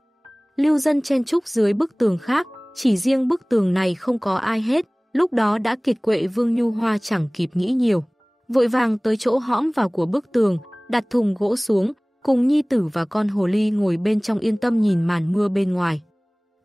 Lưu dân chen trúc dưới bức tường khác, chỉ riêng bức tường này không có ai hết, lúc đó đã kiệt quệ Vương Nhu Hoa chẳng kịp nghĩ nhiều. Vội vàng tới chỗ hõm vào của bức tường, đặt thùng gỗ xuống, cùng nhi tử và con hồ ly ngồi bên trong yên tâm nhìn màn mưa bên ngoài.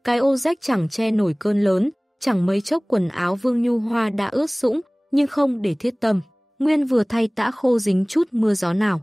Cái ô rách chẳng che nổi cơn lớn, chẳng mấy chốc quần áo Vương Nhu Hoa đã ướt sũng, nhưng không để thiết tâm. Nguyên vừa thay tã khô dính chút mưa gió nào.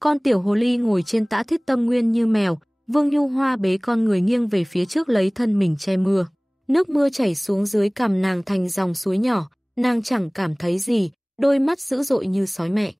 Con tiểu hồ ly ngồi trên tã thiết tâm Nguyên như mèo, Vương Nhu Hoa bế con người nghiêng về phía trước lấy thân mình che mưa. Nước mưa chảy xuống dưới cằm nàng thành dòng suối nhỏ, nàng chẳng cảm thấy gì, đôi mắt dữ dội như sói mẹ.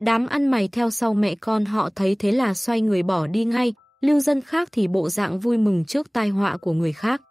Đám ăn mày theo sau mẹ con họ thấy thế là xoay người bỏ đi ngay, lưu dân khác thì bộ dạng vui mừng trước tai họa của người khác.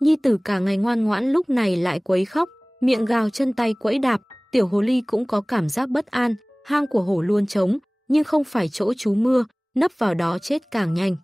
Nhi tử cả ngày ngoan ngoãn lúc này lại quấy khóc, miệng gào chân tay quẫy đạp, tiểu hồ ly cũng có cảm giác bất an, hang của hổ luôn trống, nhưng không phải chỗ trú mưa, nấp vào đó chết càng nhanh.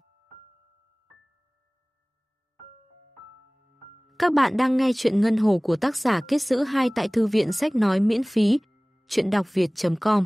Các bạn đang nghe chuyện Ngân Hồ của tác giả Kết Giữ 2 tại Thư viện Sách Nói miễn phí, chuyện đọc việt.com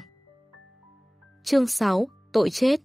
Chương 6 Tội chết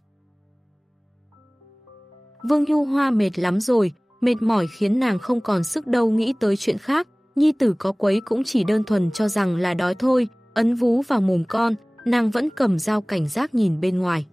Vương Nhu Hoa mệt lắm rồi, mệt mỏi khiến nàng không còn sức đâu nghĩ tới chuyện khác. Nhi tử có quấy cũng chỉ đơn thuần cho rằng là đói thôi, ấn vú vào mồm con, nàng vẫn cầm dao cảnh giác nhìn bên ngoài.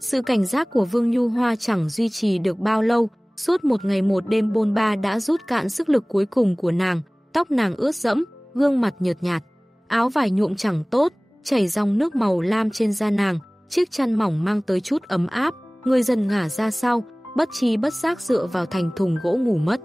Sự cảnh giác của Vương Nhu Hoa chẳng duy trì được bao lâu, suốt một ngày một đêm bôn ba đã rút cạn sức lực cuối cùng của nàng, tóc nàng ướt dẫm, gương mặt nhợt nhạt, áo vải nhuộm chẳng tốt, chảy dòng nước màu lam trên da nàng, chiếc chăn mỏng mang tới chút ấm áp, người dần ngả ra sau, bất chi bất giác dựa vào thành thùng gỗ ngủ mất.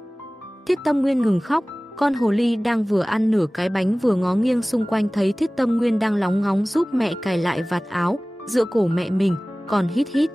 Thiết tâm nguyên ngừng khóc, con hồ ly đang vừa ăn nửa cái bánh vừa ngó nghiêng xung quanh thấy thiết tâm nguyên đang lóng ngóng giúp mẹ cài lại vạt áo, dựa cổ mẹ mình, còn hít hít.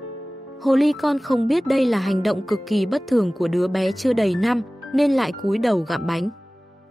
Hồ ly con không biết đây là hành động cực kỳ bất thường của đứa bé chưa đầy năm, nên lại cúi đầu gặm bánh.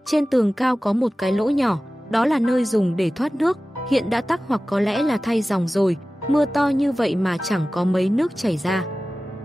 Trên tường cao có một cái lỗ nhỏ, đó là nơi dùng để thoát nước, hiện đã tắc hoặc có lẽ là thay dòng rồi, mưa to như vậy mà chẳng có mấy nước chảy ra.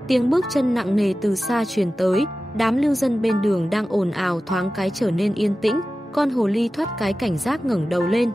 Tiếng bước chân nặng nề từ xa truyền tới, đám lưu dân bên đường đang ồn ào thoáng cái trở nên yên tĩnh, con hồ ly thoát cái cảnh giác ngẩng đầu lên.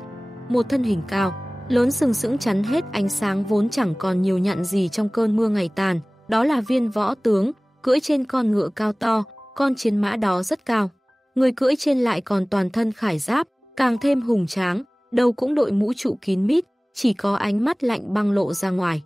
Một thân hình cao, lớn sừng sững chắn hết ánh sáng vốn chẳng còn nhiều nhận gì trong cơn mưa ngày tàn, đó là viên võ tướng, cưỡi trên con ngựa cao to, con chiến mã đó rất cao. Người cưỡi trên lại còn toàn thân khải giáp, càng thêm hùng tráng, đầu cũng đội mũ trụ kín mít, chỉ có ánh mắt lạnh băng lộ ra ngoài.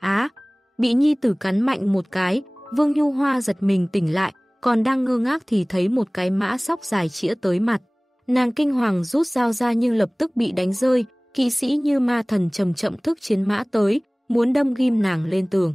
Á, bị nhi tử cắn mạnh một cái, Vương Nhu Hoa giật mình tỉnh lại, còn đang ngơ ngác thì thấy một cái mã sóc dài chĩa tới mặt. Nàng kinh hoàng rút dao ra nhưng lập tức bị đánh rơi, kỵ sĩ như ma thần chậm chậm thức chiến mã tới, muốn đâm ghim nàng lên tường.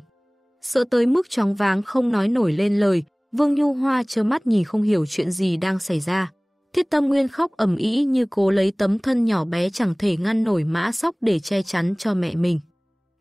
Sợ tới mức chóng váng không nói nổi lên lời, Vương Nhu Hoa chớ mắt nhìn không hiểu chuyện gì đang xảy ra. Thiết tâm nguyên khóc ẩm ý như cố lấy tấm thân nhỏ bé chẳng thể ngăn nổi mã sóc để che chắn cho mẹ mình.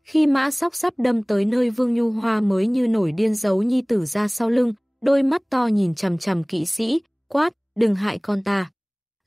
Khi mã sóc sắp đâm tới nơi Vương Nhu Hoa mới như nổi điên giấu nhi tử ra sau lưng, đôi mắt to nhìn chầm chầm kỵ sĩ, quát, đừng hại con ta.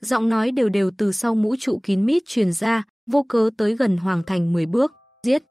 Giọng nói đều đều từ sau mũ trụ kín mít truyền ra, vô cớ tới gần Hoàng Thành 10 bước, giết.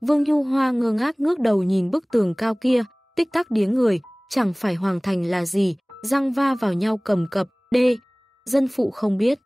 Vương Nhu Hoa ngơ ngác ngước đầu nhìn bức tường cao kia, tích tắc điếng người, chẳng phải Hoàng Thành là gì, răng va vào nhau cầm cập, đê. Dân phụ không biết.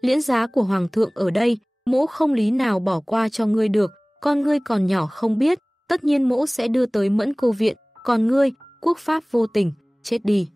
Liễn giá của Hoàng thượng ở đây, mỗ không lý nào bỏ qua cho ngươi được, con ngươi còn nhỏ không biết, tất nhiên mỗ sẽ đưa tới mẫn cô viện, còn ngươi, quốc pháp vô tình, chết đi.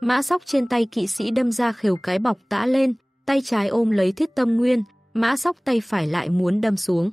Mã sóc trên tay kỵ sĩ đâm ra khều cái bọc tã lên, tay trái ôm lấy thiết tâm nguyên, mã sóc tay phải lại muốn đâm xuống.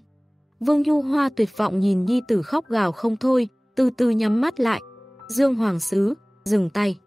Vương Nhu Hoa tuyệt vọng nhìn nhi tử khóc gào không thôi, từ từ nhắm mắt lại. Dương Hoàng Sứ, dừng tay.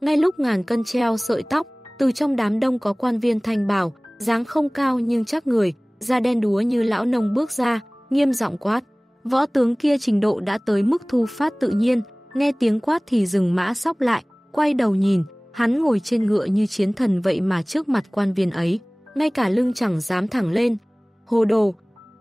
Ngay lúc ngàn cân treo sợi tóc, từ trong đám đông có quan viên thanh bảo, dáng không cao nhưng chắc người, da đen đúa như lão nông bước ra, nghiêm giọng quát. Võ tướng kia trình độ đã tới mức thu phát tự nhiên, nghe tiếng quát thì dừng mã sóc lại, quay đầu nhìn, hắn ngồi trên ngựa như chiến thần vậy mà trước mặt quan viên ấy, ngay cả lưng chẳng dám thẳng lên. Hồ đồ,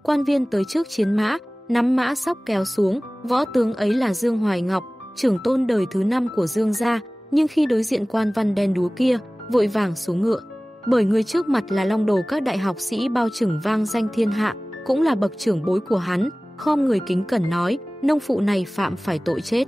quan viên tới trước chiến mã, nắm mã sóc kéo xuống, võ tướng ấy là Dương Hoài Ngọc, trưởng tôn đời thứ năm của Dương gia, nhưng khi đối diện quan văn đen đúa kia, vội vàng xuống ngựa. Bởi người trước mặt là long đồ các đại học sĩ bao trưởng vang danh thiên hạ, cũng là bậc trưởng bối của hắn, khom người kính cẩn nói, nông phụ này phạm phải tội chết.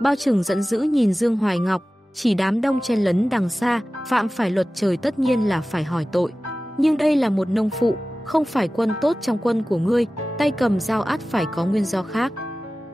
Bao trưởng giận dữ nhìn Dương Hoài Ngọc, chỉ đám đông chen lấn đằng xa, phạm phải luật trời tất nhiên là phải hỏi tội. Nhưng đây là một nông phụ, không phải quân tốt trong quân của ngươi, tay cầm dao át phải có nguyên do khác.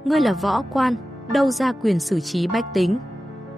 Ngươi là võ quan, đâu ra quyền xử trí bách tính.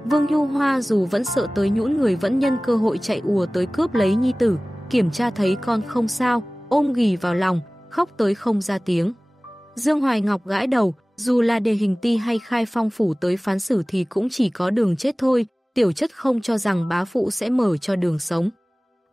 Vương Nhu Hoa dù vẫn sợ tới nhũn người vẫn nhân cơ hội chạy ùa tới cướp lấy nhi tử, kiểm tra thấy con không sao, ôm ghì vào lòng, khóc tới không ra tiếng. Dương Hoài Ngọc gãi đầu, dù là đề hình ti hay khai phong phủ tới phán xử thì cũng chỉ có đường chết thôi, tiểu chất không cho rằng bá phụ sẽ mở cho đường sống.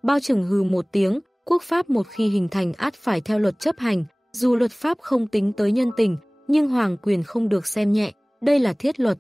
Bao trừng hừ một tiếng, quốc pháp một khi hình thành át phải theo luật chấp hành, dù luật pháp không tính tới nhân tình, nhưng hoàng quyền không được xem nhẹ, đây là thiết luật.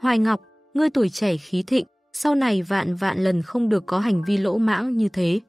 Hoài Ngọc, ngươi tuổi trẻ khí thịnh, sau này vạn vạn lần không được có hành vi lỗ mãng như thế.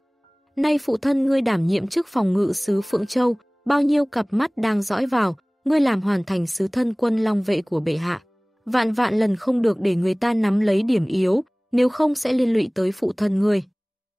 Nay phụ thân ngươi đảm nhiệm chức phòng ngự sứ Phượng Châu, bao nhiêu cặp mắt đang dõi vào, ngươi làm hoàn thành sứ thân quân long vệ của bệ hạ. Vạn vạn lần không được để người ta nắm lấy điểm yếu, nếu không sẽ liên lụy tới phụ thân ngươi.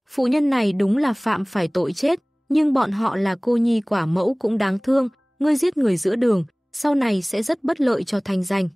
Phụ nhân này đúng là phạm phải tội chết, nhưng bọn họ là cô nhi quả mẫu cũng đáng thương, ngươi giết người giữa đường, sau này sẽ rất bất lợi cho thành danh.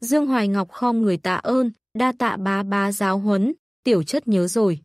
Dương Hoài Ngọc khom người tạ ơn, đa tạ bá bá giáo huấn, tiểu chất nhớ rồi.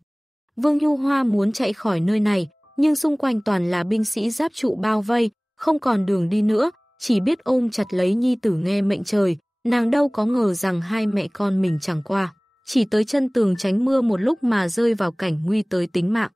Vương Nhu Hoa muốn chạy khỏi nơi này, nhưng xung quanh toàn là binh sĩ giáp trụ bao vây, không còn đường đi nữa, chỉ biết ôm chặt lấy nhi tử nghe mệnh trời, nàng đâu có ngờ rằng hai mẹ con mình chẳng qua. Chỉ tới chân tường tránh mưa một lúc mà rơi vào cảnh nguy tới tính mạng.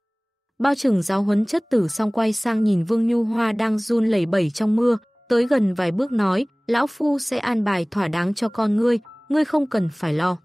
Bao trừng giáo huấn chất tử xong quay sang nhìn Vương Nhu Hoa đang run lẩy bẩy trong mưa, tới gần vài bước nói, lão phu sẽ an bài thỏa đáng cho con ngươi, ngươi không cần phải lo.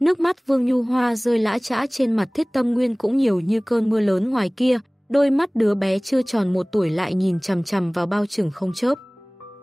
Nước mắt Vương Nhu Hoa rơi lã trã trên mặt thiết tâm nguyên cũng nhiều như cơn mưa lớn ngoài kia, đôi mắt đứa bé chưa tròn một tuổi lại nhìn chầm chầm vào bao trừng không chớp.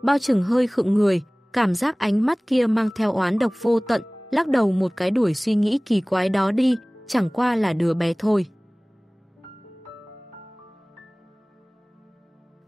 Bao trừng hơi khựng người, cảm giác ánh mắt kia mang theo oán độc vô tận, lắc đầu một cái đuổi suy nghĩ kỳ quái đó đi, chẳng qua là đứa bé thôi.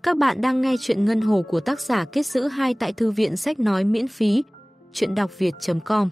Các bạn đang nghe chuyện Ngân Hồ của tác giả Kết Giữ 2 tại Thư viện Sách Nói miễn phí, chuyện đọc việt.com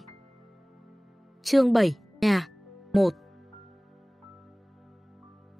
Chương 7, Nhà 1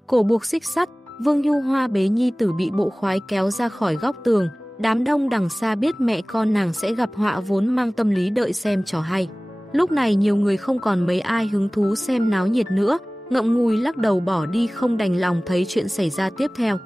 Cổ buộc xích sắt, Vương Nhu Hoa bế nhi tử bị bộ khoái kéo ra khỏi góc tường, đám đông đằng xa biết mẹ con nàng sẽ gặp họa vốn mang tâm lý đợi xem trò hay. Lúc này nhiều người không còn mấy ai hứng thú xem náo nhiệt nữa, ngậm ngùi lắc đầu bỏ đi không đành lòng thấy chuyện xảy ra tiếp theo.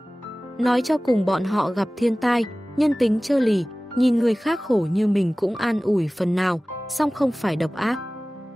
Nói cho cùng bọn họ gặp thiên tai, nhân tính chơ lì, nhìn người khác khổ như mình cũng an ủi phần nào, song không phải độc ác.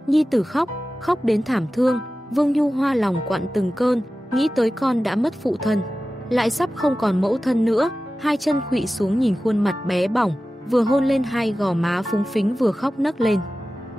Nhi tử khóc, khóc đến thảm thương, Vương Nhu Hoa lòng quặn từng cơn, nghĩ tới con đã mất phụ thân. Lại sắp không còn mẫu thân nữa, hai chân khụy xuống nhìn khuôn mặt bé bỏng, vừa hôn lên hai gò má phúng phính vừa khóc nấc lên.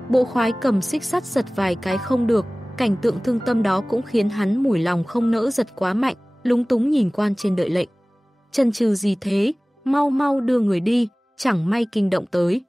Bộ khoái cầm xích sắt giật vài cái không được, cảnh tượng thương tâm đó cũng khiến hắn mủi lòng không nỡ giật quá mạnh, lúng túng nhìn quan trên đợi lệnh. Chân trừ gì thế, mau mau đưa người đi, chẳng may kinh động tới.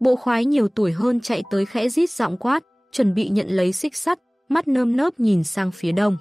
Bộ khoái nhiều tuổi hơn chạy tới khẽ rít giọng quát, chuẩn bị nhận lấy xích sắt, mắt nơm nớp nhìn sang phía đông.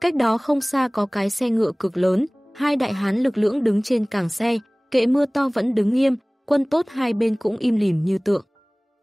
Cách đó không xa có cái xe ngựa cực lớn, hai đại hán lực lưỡng đứng trên càng xe, kệ mưa to vẫn đứng nghiêm, quân tốt hai bên cũng im lìm như tượng.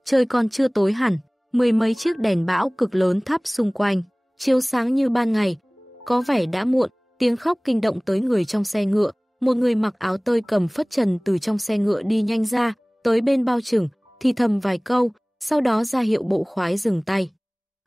Trời còn chưa tối hẳn, mười mấy chiếc đèn bão cực lớn thắp xung quanh, chiếu sáng như ban ngày. Có vẻ đã muộn, tiếng khóc kinh động tới người trong xe ngựa, một người mặc áo tơi cầm phất trần từ trong xe ngựa đi nhanh ra, tới bên bao trưởng, thì thầm vài câu, sau đó ra hiệu bộ khoái dừng tay.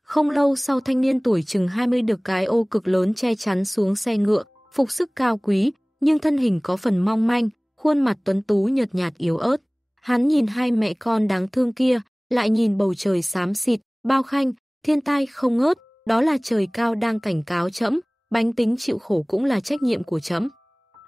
Không lâu sau thanh niên tuổi chừng 20 được cái ô cực lớn che chắn xuống xe ngựa, phục sức cao quý, nhưng thân hình có phần mong manh, khuôn mặt tuấn tú nhợt nhạt yếu ớt. Hắn nhìn hai mẹ con đáng thương kia, lại nhìn bầu trời xám xịt, bao khanh, thiên tai không ngớt, đó là trời cao đang cảnh cáo chấm, bánh tính chịu khổ cũng là trách nhiệm của chấm.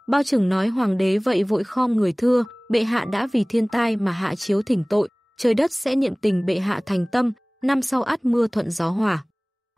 Bao trưởng nói hoàng đế vậy vội khom người thưa, bệ hạ đã vì thiên tai mà hạ chiếu thỉnh tội, trời đất sẽ niệm tình bệ hạ thành tâm, năm sau át mưa thuận gió hòa.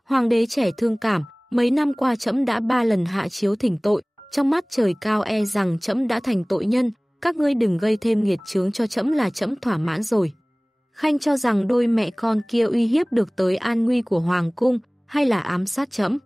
Hoàng đế trẻ thương cảm, mấy năm qua trẫm đã ba lần hạ chiếu thỉnh tội, trong mắt trời cao e rằng trẫm đã thành tội nhân, các ngươi đừng gây thêm nghiệt chướng cho trẫm là trẫm thỏa mãn rồi. Khanh cho rằng đôi mẹ con kia uy hiếp được tới an nguy của hoàng cung hay là ám sát trẫm.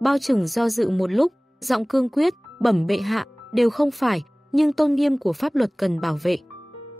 Bao trừng do dự một lúc, giọng cương quyết, bẩm bệ hạ, đều không phải, nhưng tôn nghiêm của pháp luật cần bảo vệ.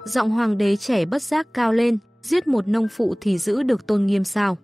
Giọng hoàng đế trẻ bất giác cao lên, giết một nông phụ thì giữ được tôn nghiêm sao.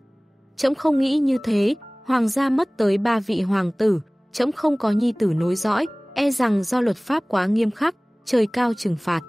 Chấm không nghĩ như thế, hoàng gia mất tới ba vị hoàng tử, chấm không có nhi tử nối dõi, e rằng do luật pháp quá nghiêm khắc, trời cao trừng phạt.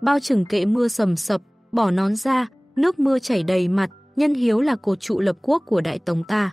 Bao trừng kệ mưa sầm sập, bỏ nón ra, nước mưa chảy đầy mặt, nhân hiếu là cột trụ lập quốc của Đại Tống ta.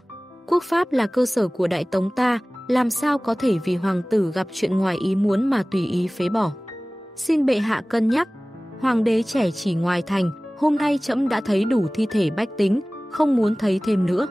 Quốc pháp là cơ sở của Đại Tống ta, làm sao có thể vì hoàng tử gặp chuyện ngoài ý muốn mà tùy ý phế bỏ. Xin bệ hạ cân nhắc, hoàng đế trẻ chỉ ngoài thành, hôm nay trẫm đã thấy đủ thi thể bách tính, không muốn thấy thêm nữa.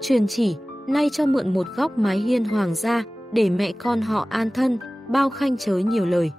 Truyền chỉ, nay cho mượn một góc mái hiên hoàng gia, để mẹ con họ an thân, bao khanh chớ nhiều lời.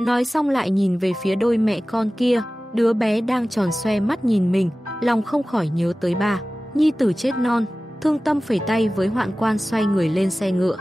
Nói xong lại nhìn về phía đôi mẹ con kia, đứa bé đang tròn xoe mắt nhìn mình, lòng không khỏi nhớ tới ba. Nhi tử chết non, thương tâm phẩy tay với hoạn quan xoay người lên xe ngựa.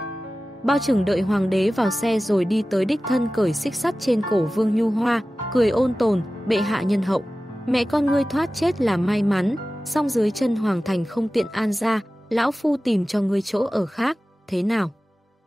Bao trưởng đợi hoàng đế vào xe rồi đi tới đích thân cởi xích sắt trên cổ Vương Nhu Hoa, cười ôn tồn, bệ hạ nhân hậu. Mẹ con ngươi thoát chết là may mắn, song dưới chân hoàng thành không tiện an ra, lão phu tìm cho ngươi chỗ ở khác, thế nào?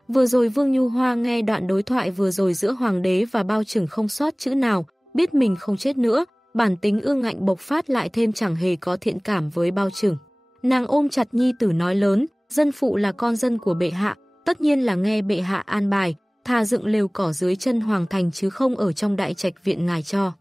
Vừa rồi Vương Nhu Hoa nghe đoạn đối thoại vừa rồi giữa hoàng đế và bao trưởng không sót chữ nào, biết mình không chết nữa, bản tính ương ngạnh bộc phát lại thêm chẳng hề có thiện cảm với bao trưởng. Nàng ôm chặt nhi tử nói lớn, dân phụ là con dân của bệ hạ, tất nhiên là nghe bệ hạ an bài, thà dựng lều cỏ dưới chân hoàng thành chứ không ở trong đại trạch viện ngài cho.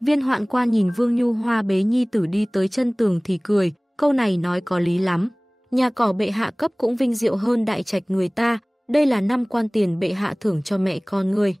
Viên hoạn qua nhìn Vương Nhu Hoa bế nhi tử đi tới chân tường thì cười, câu này nói có lý lắm. Nhà cỏ bệ hạ cấp cũng vinh diệu hơn đại trạch người ta, đây là năm quan tiền bệ hạ thưởng cho mẹ con ngươi.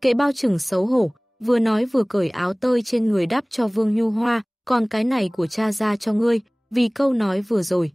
Kệ bao trừng xấu hổ, vừa nói vừa cởi áo tơi trên người đắp cho Vương Nhu Hoa, còn cái này của cha ra cho ngươi, vì câu nói vừa rồi.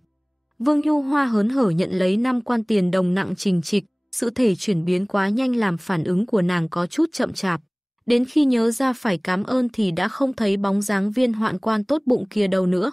Vương Nhu Hoa hớn hở nhận lấy năm quan tiền đồng nặng trình trịch, sự thể chuyển biến quá nhanh làm phản ứng của nàng có chút chậm chạp. Đến khi nhớ ra phải cảm ơn thì đã không thấy bóng dáng viên hoạn quan tốt bụng kia đâu nữa.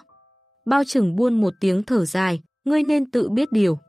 Bao trừng buôn một tiếng thở dài, ngươi nên tự biết điều.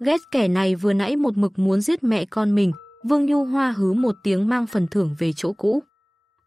Ghét kẻ này vừa nãy một mực muốn giết mẹ con mình, Vương Nhu Hoa hứ một tiếng mang phần thưởng về chỗ cũ.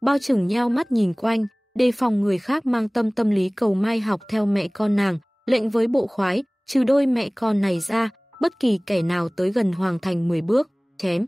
Bao trừng nheo mắt nhìn quanh, đề phòng người khác mang tâm tâm lý cầu mai học theo mẹ con nàng, lệnh với bộ khoái, trừ đôi mẹ con này ra, bất kỳ kẻ nào tới gần Hoàng Thành 10 bước, chém.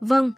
Vâng,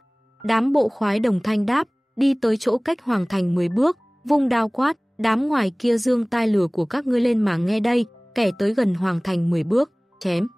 đám bộ khoái đồng thanh đáp, đi tới chỗ cách Hoàng Thành 10 bước, vung đao quát, đám ngoài kia dương tai lửa của các ngươi lên mà nghe đây, kẻ tới gần Hoàng Thành 10 bước, chém.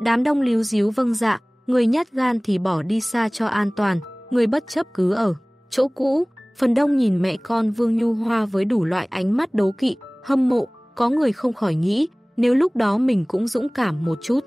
Đám đông líu díu vâng dạ, người nhát gan thì bỏ đi xa cho an toàn, người bất chấp cứ ở. Chỗ cũ, phần đông nhìn mẹ con Vương Nhu Hoa với đủ loại ánh mắt đố kỵ, hâm mộ, có người không khỏi nghĩ, nếu lúc đó mình cũng dũng cảm một chút.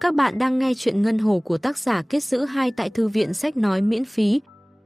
Các bạn đang nghe chuyện Ngân Hồ của tác giả Kết Giữ 2 tại Thư viện Sách Nói miễn phí,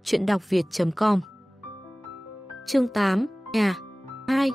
chuyện đọc việt.com Chương 8, Nhà 2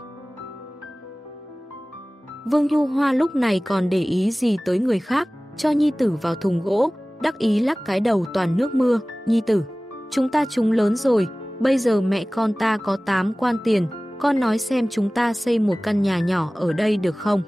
Vương Nhu Hoa lúc này còn để ý gì tới người khác, cho Nhi Tử vào thùng gỗ, đắc ý lắc cái đầu toàn nước mưa, Nhi Tử. Chúng ta chúng lớn rồi, bây giờ mẹ con ta có 8 quan tiền, con nói xem chúng ta xây một căn nhà nhỏ ở đây được không?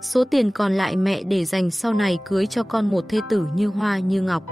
Số tiền còn lại mẹ để dành sau này cưới cho con một thê tử như hoa như ngọc.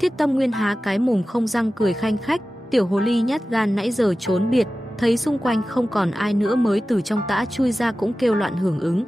Thiết tâm nguyên há cái mồm không răng cười khanh khách, tiểu hồ ly nhát gan nãy giờ trốn biệt, thấy xung quanh không còn ai nữa mới từ trong tã chui ra cũng kêu loạn hưởng ứng.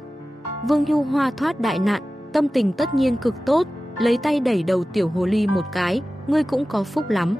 Vương Nhu Hoa thoát đại nạn, tâm tình tất nhiên cực tốt, lấy tay đẩy đầu tiểu hồ ly một cái, ngươi cũng có phúc lắm.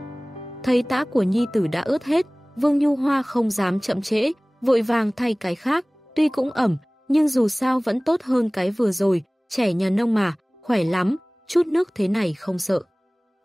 Thấy tã của nhi tử đã ướt hết, Vương Nhu Hoa không dám chậm trễ, vội vàng thay cái khác, tuy cũng ẩm, nhưng dù sao vẫn tốt hơn cái vừa rồi, trẻ nhà nông mà, khỏe lắm, chút nước thế này không sợ.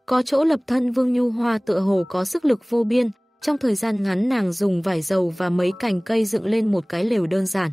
Có chỗ lập thân Vương Nhu Hoa tựa hồ có sức lực vô biên, trong thời gian ngắn nàng dùng vải dầu và mấy cành cây dựng lên một cái lều đơn giản.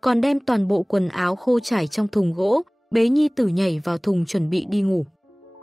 Còn đem toàn bộ quần áo khô trải trong thùng gỗ, bế nhi tử nhảy vào thùng chuẩn bị đi ngủ.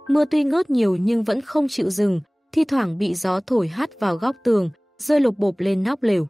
Mưa tuy ngớt nhiều nhưng vẫn không chịu dừng, thi thoảng bị gió thổi hắt vào góc tường, rơi lục bộp lên nóc lều.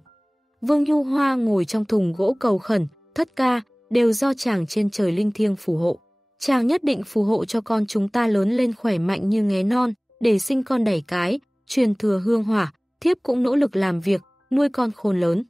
Vương Nhu Hoa ngồi trong thùng gỗ cầu khẩn, thất ca, đều do chàng trên trời linh thiêng phù hộ. Chàng nhất định phù hộ cho con chúng ta lớn lên khỏe mạnh như ngé non, để sinh con đẩy cái, truyền thừa hương hỏa, thiếp cũng nỗ lực làm việc, nuôi con khôn lớn.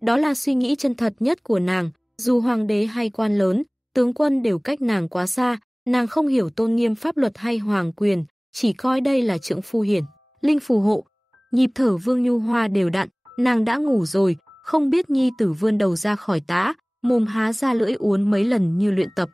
Đó là suy nghĩ chân thật nhất của nàng, dù hoàng đế hay quan lớn, tướng quân đều cách nàng quá xa, nàng không hiểu tôn nghiêm pháp luật hay hoàng quyền, chỉ coi đây là trưởng phu hiển, linh phù hộ. Nhịp thở Vương Nhu Hoa đều đặn, nàng đã ngủ rồi, không biết nhi tử vươn đầu ra khỏi tã, mồm há ra lưỡi uốn mấy lần như luyện tập.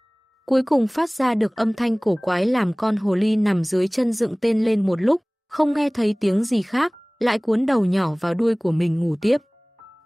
Cuối cùng phát ra được âm thanh cổ quái làm con hồ ly nằm dưới chân dựng tên lên một lúc, không nghe thấy tiếng gì khác, lại cuốn đầu nhỏ vào đuôi của mình ngủ tiếp.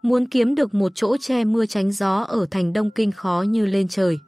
Muốn kiếm được một chỗ che mưa tránh gió ở thành Đông Kinh khó như lên trời.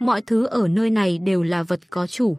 Mọi thứ ở nơi này đều là vật có chủ.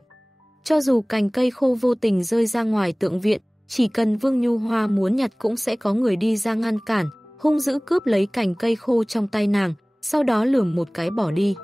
Cho dù cành cây khô vô tình rơi ra ngoài tượng viện, chỉ cần Vương Nhu Hoa muốn nhặt cũng sẽ có người đi ra ngăn cản, hung dữ cướp lấy cành cây khô trong tay nàng, sau đó lườm một cái bỏ đi.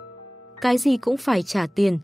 Cái gì cũng phải trả tiền.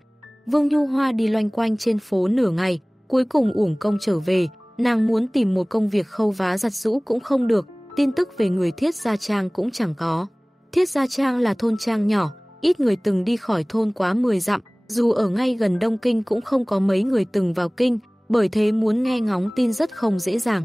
Vương Nhu Hoa đi loanh quanh trên phố nửa ngày, cuối cùng uổng công trở về, nàng muốn tìm một công việc khâu vá giặt rũ cũng không được, tin tức về người Thiết Gia Trang cũng chẳng có. Thiết Gia Trang là thôn trang nhỏ, ít người từng đi khỏi thôn quá 10 dặm, dù ở ngay gần Đông Kinh cũng không có mấy người từng vào kinh, bởi thế muốn nghe ngóng tin rất không dễ dàng.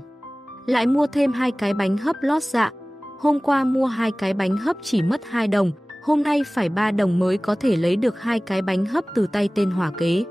Lại mua thêm hai cái bánh hấp lót dạ. Hôm qua mua hai cái bánh hấp chỉ mất 2 đồng, hôm nay phải 3 đồng mới có thể lấy được hai cái bánh hấp từ tay tên hỏa kế.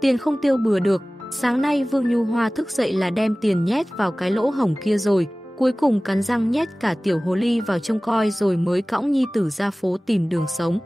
Tiền không tiêu bừa được, sáng nay Vương Nhu Hoa thức dậy là đem tiền nhét vào cái lỗ hổng kia rồi, cuối cùng cắn răng nhét cả tiểu hồ ly vào trông coi rồi mới cõng nhi tử ra phố tìm đường sống.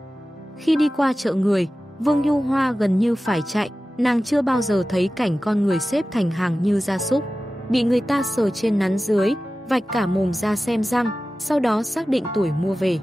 Khi đi qua chợ người, Vương Nhu Hoa gần như phải chạy, nàng chưa bao giờ thấy cảnh con người xếp thành hàng như gia súc. Bị người ta sờ trên nắn dưới, vạch cả mồm ra xem răng, sau đó xác định tuổi mua về.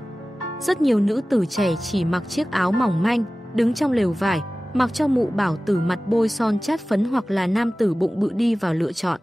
Rất nhiều nữ tử trẻ chỉ mặc chiếc áo mỏng manh, đứng trong lều vải, mặc cho mụ bảo tử mặt bôi son chát phấn hoặc là nam tử bụng bự đi vào lựa chọn.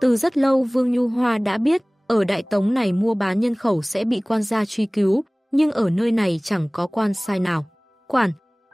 Từ rất lâu Vương Nhu Hoa đã biết, ở Đại Tống này mua bán nhân khẩu sẽ bị quan gia truy cứu, nhưng ở nơi này chẳng có quan sai nào. Quản,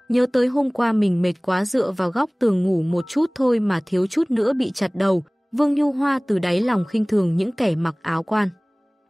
nhớ tới hôm qua mình mệt quá dựa vào góc tường ngủ một chút thôi mà thiếu chút nữa bị chặt đầu, Vương Nhu Hoa từ đáy lòng khinh thường những kẻ mặc áo quan.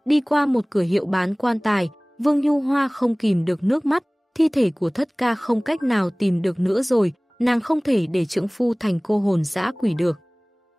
Đi qua một cửa hiệu bán quan tài, Vương Nhu Hoa không kìm được nước mắt, thi thể của thất ca không cách nào tìm được nữa rồi, nàng không thể để trưởng phu thành cô hồn dã quỷ được.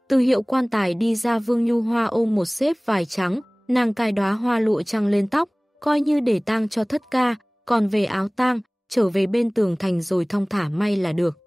Từ hiệu quan tài đi ra Vương Nhu Hoa ôm một xếp vải trắng, nàng cài đóa hoa lụa trăng lên tóc, coi như để tang cho thất ca, còn về áo tang, trở về bên tường thành rồi thong thả may là được.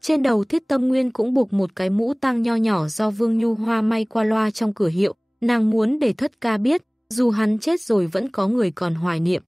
Trên đầu thiết tâm nguyên cũng buộc một cái mũ tang nho nhỏ do Vương Nhu Hoa may qua loa trong cửa hiệu, nàng muốn để thất ca biết, dù hắn chết rồi vẫn có người còn hoài niệm.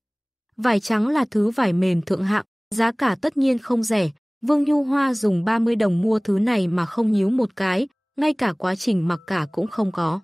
Vải trắng là thứ vải mềm thượng hạng, giá cả tất nhiên không rẻ, Vương Nhu Hoa dùng 30 đồng mua thứ này mà không nhíu một cái, ngay cả quá trình mặc cả cũng không có.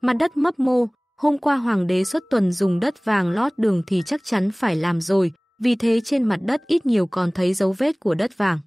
Mặt đất mấp mô, hôm qua hoàng đế xuất tuần dùng đất vàng lót đường thì chắc chắn phải làm rồi, vì thế trên mặt đất ít nhiều còn thấy dấu vết của đất vàng.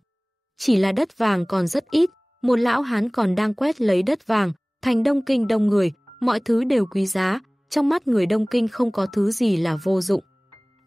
Chỉ là đất vàng còn rất ít, một lão hán còn đang quét lấy đất vàng, thành đông kinh đông người, mọi thứ đều quý giá, trong mắt người đông kinh không có thứ gì là vô dụng.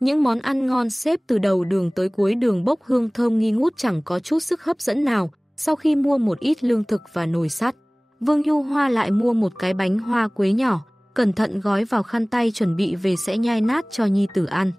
Những món ăn ngon xếp từ đầu đường tới cuối đường bốc hương thơm nghi ngút chẳng có chút sức hấp dẫn nào, sau khi mua một ít lương thực và nồi sắt. Vương Nhu Hoa lại mua một cái bánh hoa quế nhỏ, cẩn thận gói vào khăn tay chuẩn bị về sẽ nhai nát cho Nhi Tử ăn.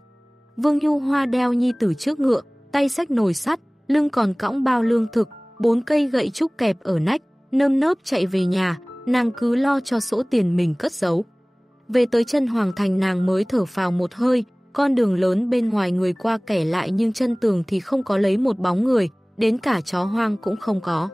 Vương Nhu Hoa đeo Nhi Tử trước ngựa, tay xách nồi sắt, lưng còn cõng bao lương thực, bốn cây gậy trúc kẹp ở nách, nơm nớp chạy về nhà, nàng cứ lo cho sổ tiền mình cất giấu. Về tới chân Hoàng Thành nàng mới thở phào một hơi, con đường lớn bên ngoài người qua kẻ lại nhưng chân tường thì không có lấy một bóng người, đến cả chó hoang cũng không có.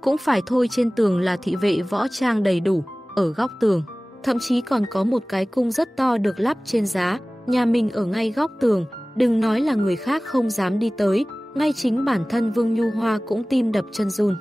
Cũng phải thôi trên tường là thị vệ võ trang đầy đủ, ở góc tường. Thậm chí còn có một cái cung rất to được lắp trên giá, nhà mình ở ngay góc tường, đừng nói là người khác không dám đi tới, ngay chính bản thân Vương Nhu Hoa cũng tim đập chân run.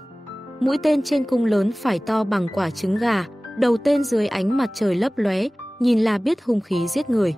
Mũi tên trên cung lớn phải to bằng quả trứng gà, đầu tên dưới ánh mặt trời lấp lóe, nhìn là biết hung khí giết người.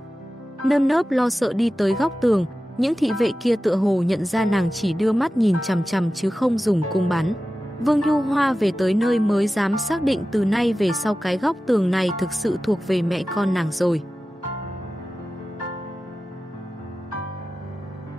Nơm nớp lo sợ đi tới góc tường, những thị vệ kia tựa hồ nhận ra nàng chỉ đưa mắt nhìn chằm chằm chứ không dùng cung bắn. Vương Nhu Hoa về tới nơi mới dám xác định từ nay về sau cái góc tường này thực sự thuộc về mẹ con nàng rồi.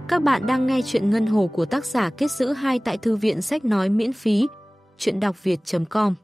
Các bạn đang nghe chuyện Ngân Hồ của tác giả Kết Giữ 2 tại Thư viện Sách Nói miễn phí, chuyện đọc việt.com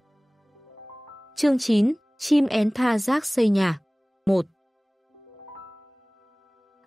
Chương 9 Chim én tha rác xây nhà 1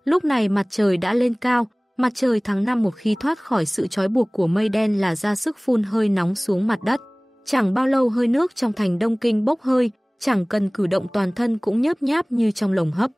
Lúc này mặt trời đã lên cao, mặt trời tháng 5 một khi thoát khỏi sự trói buộc của mây đen là ra sức phun hơi nóng xuống mặt đất. Chẳng bao lâu hơi nước trong thành Đông Kinh bốc hơi, chẳng cần cử động toàn thân cũng nhớp nháp như trong lồng hấp.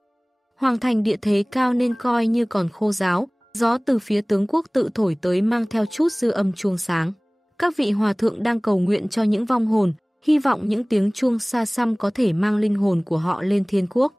Hoàng thành địa thế cao nên coi như còn khô giáo, gió từ phía tướng quốc tự thổi tới mang theo chút dư âm chuông sáng. Các vị hòa thượng đang cầu nguyện cho những vong hồn, hy vọng những tiếng chuông xa xăm có thể mang linh hồn của họ lên thiên quốc.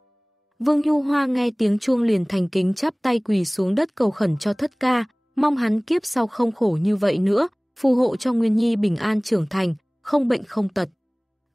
Vương Nhu Hoa nghe tiếng chuông liền thành kính chắp tay quỳ xuống đất cầu khẩn cho thất ca, mong hắn kiếp sau không khổ như vậy nữa, phù hộ cho Nguyên Nhi bình an trưởng thành, không bệnh không tật.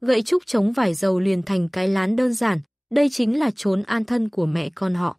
Gậy trúc chống vải dầu liền thành cái lán đơn giản, đây chính là chốn an thân của mẹ con họ.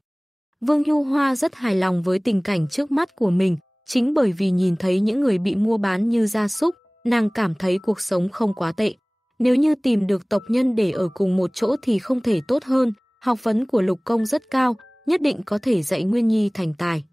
Vương Nhu Hoa rất hài lòng với tình cảnh trước mắt của mình, chính bởi vì nhìn thấy những người bị mua bán như gia súc, nàng cảm thấy cuộc sống không quá tệ. Nếu như tìm được tộc nhân để ở cùng một chỗ thì không thể tốt hơn, học vấn của lục công rất cao, nhất định có thể dạy Nguyên Nhi thành tài.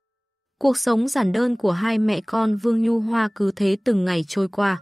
Cuộc sống giản đơn của hai mẹ con Vương Nhu Hoa cứ thế từng ngày trôi qua.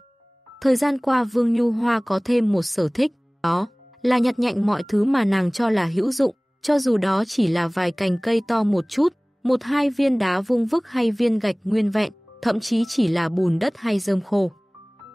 Thời gian qua Vương Nhu Hoa có thêm một sở thích, đó là nhặt nhạnh mọi thứ mà nàng cho là hữu dụng, cho dù đó chỉ là vài cành cây to một chút, một hai viên đá vung vức hay viên gạch nguyên vẹn, thậm chí chỉ là bùn đất hay rơm khô.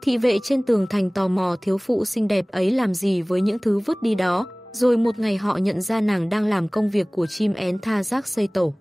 Thị vệ trên tường thành tò mò thiếu phụ xinh đẹp ấy làm gì với những thứ vứt đi đó, rồi một ngày họ nhận ra nàng đang làm công việc của chim én tha rác xây tổ.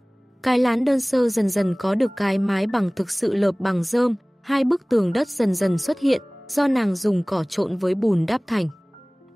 Cái lán đơn sơ dần dần có được cái mái bằng thực sự lợp bằng rơm, hai bức tường đất dần dần xuất hiện, do nàng dùng cỏ trộn với bùn đắp thành.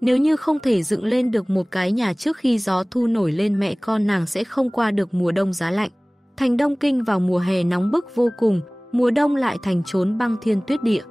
Nếu như không thể dựng lên được một cái nhà trước khi gió thu nổi lên mẹ con nàng sẽ không qua được mùa đông giá lạnh. Thành Đông Kinh vào mùa hè nóng bức vô cùng, mùa đông lại thành trốn băng thiên tuyết địa.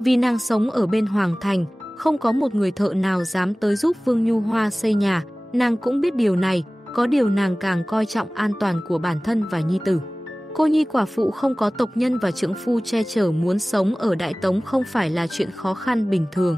Vì nàng sống ở bên Hoàng Thành, không có một người thợ nào dám tới giúp Vương Nhu Hoa xây nhà, nàng cũng biết điều này, có điều nàng càng coi trọng an toàn của bản thân và nhi tử. Cô nhi quả phụ không có tộc nhân và trưởng phu che chở muốn sống ở Đại Tống không phải là chuyện khó khăn bình thường.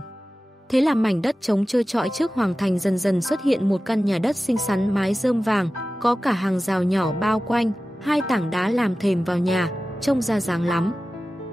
Thế là mảnh đất trống trơ trọi trước Hoàng Thành dần dần xuất hiện một căn nhà đất xinh xắn mái rơm vàng, có cả hàng rào nhỏ bao quanh, hai tảng đá làm thềm vào nhà, trông ra dáng lắm.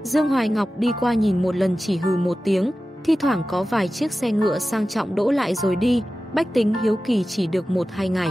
Dương Hoài Ngọc đi qua nhìn một lần chỉ hừ một tiếng, thi thoảng có vài chiếc xe ngựa sang trọng đỗ lại rồi đi, bách tính hiếu kỳ chỉ được một hai ngày.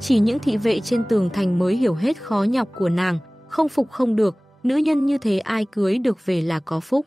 Chỉ những thị vệ trên tường thành mới hiểu hết khó nhọc của nàng, không phục không được, nữ nhân như thế ai cưới được về là có phúc.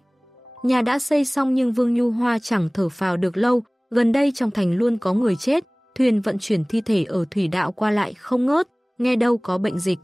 Nhà đã xây xong nhưng Vương Nhu Hoa chẳng thở phào được lâu, gần đây trong thành luôn có người chết, thuyền vận chuyển thi thể ở thủy đạo qua lại không ngớt, nghe đâu có bệnh dịch.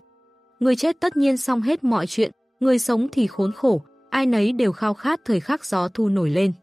Người chết tất nhiên xong hết mọi chuyện, người sống thì khốn khổ, ai nấy đều khao khát thời khắc gió thu nổi lên.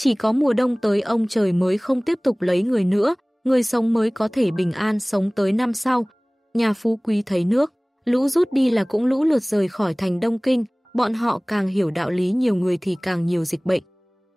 Chỉ có mùa đông tới ông trời mới không tiếp tục lấy người nữa, người sống mới có thể bình an sống tới năm sau. Nhà phú quý thấy nước, lũ rút đi là cũng lũ lượt rời khỏi thành Đông Kinh, bọn họ càng hiểu đạo lý nhiều người thì càng nhiều dịch bệnh.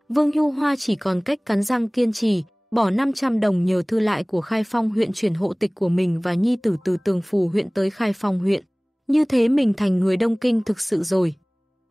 Vương Nhu Hoa chỉ còn cách cắn răng kiên trì, bỏ 500 đồng nhờ thư lại của Khai Phong huyện chuyển hộ tịch của mình và nhi tử từ tường phù huyện tới Khai Phong huyện. Như thế mình thành người Đông Kinh thực sự rồi.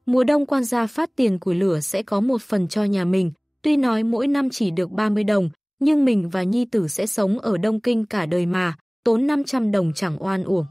Mùa đông quan gia phát tiền của lửa sẽ có một phần cho nhà mình, tuy nói mỗi năm chỉ được 30 đồng, nhưng mình và nhi tử sẽ sống ở Đông Kinh cả đời mà, tốn 500 đồng chẳng oan uổng.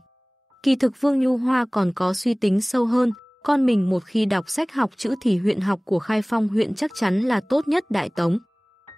Kỳ thực Vương Nhu Hoa còn có suy tính sâu hơn, con mình một khi đọc sách học chữ thì huyện học của Khai Phong huyện chắc chắn là tốt nhất Đại Tống.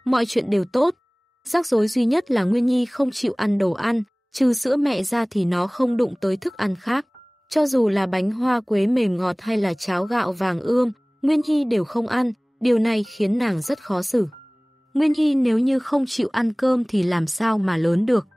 Mọi chuyện đều tốt. Rắc rối duy nhất là Nguyên Nhi không chịu ăn đồ ăn, trừ sữa mẹ ra thì nó không đụng tới thức ăn khác. Cho dù là bánh hoa quế mềm ngọt hay là cháo gạo vàng ươm, Nguyên Nhi đều không ăn, điều này khiến nàng rất khó xử. Nguyên Nhi nếu như không chịu ăn cơm thì làm sao mà lớn được.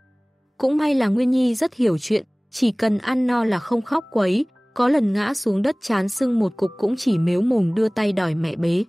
Cũng may là Nguyên Nhi rất hiểu chuyện, chỉ cần ăn no là không khóc quấy, có lần ngã xuống đất chán sưng một cục cũng chỉ mếu mồm đưa tay đòi mẹ bế.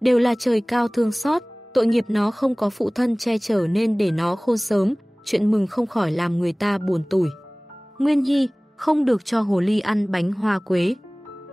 Đều là trời cao thương xót, tội nghiệp nó không có phụ thân che chở nên để nó khôn sớm, chuyện mừng không khỏi làm người ta buồn tủi. Nguyên Nhi không được cho hồ ly ăn bánh hoa quế.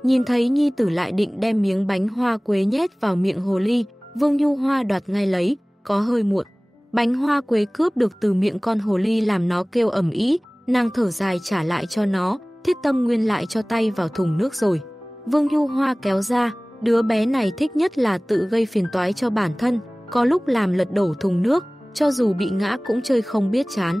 Nhìn thấy Nhi tử lại định đem miếng bánh hoa quế nhét vào miệng hồ ly, Vương Nhu Hoa đoạt ngay lấy, có hơi muộn. Bánh hoa quế cướp được từ miệng con hồ ly làm nó kêu ẩm ý, nàng thở dài trả lại cho nó, thiết tâm nguyên lại cho tay vào thùng nước rồi. Vương Nhu Hoa kéo ra, đứa bé này thích nhất là tự gây phiền toái cho bản thân, có lúc làm lật đổ thùng nước, cho dù bị ngã cũng chơi không biết chán.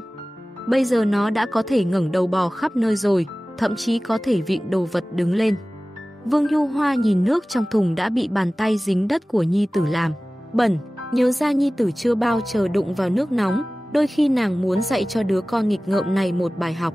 Bây giờ nó đã có thể ngẩng đầu bò khắp nơi rồi, thậm chí có thể vịn đồ vật đứng lên. Vương Nhu Hoa nhìn nước trong thùng đã bị bàn tay dính đất của Nhi Tử làm. Bẩn, nhớ ra Nhi Tử chưa bao chờ đụng vào nước nóng, đôi khi nàng muốn dạy cho đứa con nghịch ngợm này một bài học.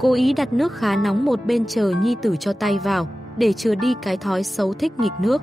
Cố ý đặt nước khá nóng một bên chờ Nhi Tử cho tay vào, để chừa đi cái thói xấu thích nghịch nước.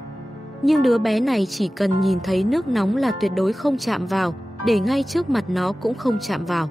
Nhưng đứa bé này chỉ cần nhìn thấy nước nóng là tuyệt đối không chạm vào, để ngay trước mặt nó cũng không chạm vào.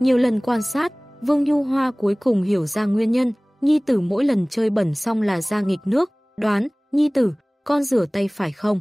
Nhiều lần quan sát, Vương Nhu Hoa cuối cùng hiểu ra nguyên nhân, Nhi tử mỗi lần chơi bẩn xong là ra nghịch nước, đoán, Nhi tử, con rửa tay phải không?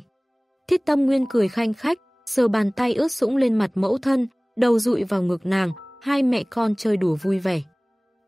Thiết tâm nguyên cười khanh khách, sờ bàn tay ướt sũng lên mặt mẫu thân, đầu rụi vào ngực nàng, hai mẹ con chơi đùa vui vẻ.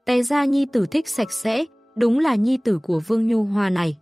Té ra Nhi tử thích sạch sẽ, đúng là Nhi tử của Vương Nhu Hoa này.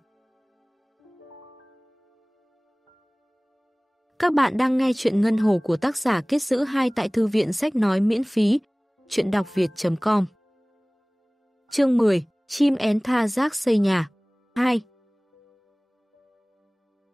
Các bạn đang nghe chuyện Ngân Hồ của tác giả Kết Giữ 2 tại Thư viện Sách Nói miễn phí, chuyện đọc việt.com Chương 10 Chim én tha rác xây nhà 2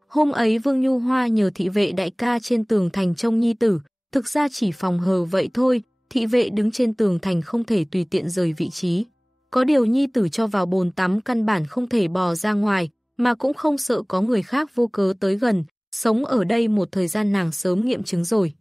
Hôm ấy Vương Nhu Hoa nhờ thị vệ đại ca trên tường thành trông nhi tử, thực ra chỉ phòng hờ vậy thôi, thị vệ đứng trên tường thành không thể tùy tiện rời vị trí. Có điều nhi tử cho vào bồn tắm căn bản không thể bò ra ngoài, mà cũng không sợ có người khác vô cớ tới gần, sống ở đây một thời gian nàng sớm nghiệm chứng rồi.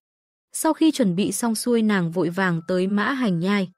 Sau khi chuẩn bị xong xuôi nàng vội vàng tới mã hành nhai.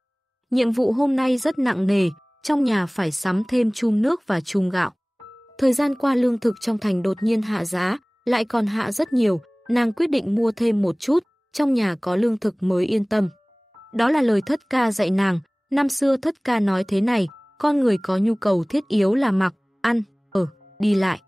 Nhiệm vụ hôm nay rất nặng nề, trong nhà phải sắm thêm chum nước và chum gạo. Thời gian qua lương thực trong thành đột nhiên hạ giá, lại còn hạ rất nhiều, nàng quyết định mua thêm một chút, trong nhà có lương thực mới yên tâm. Đó là lời thất ca dạy nàng, năm xưa thất ca nói thế này, con người có nhu cầu thiết yếu là mặc, ăn, ở, đi lại.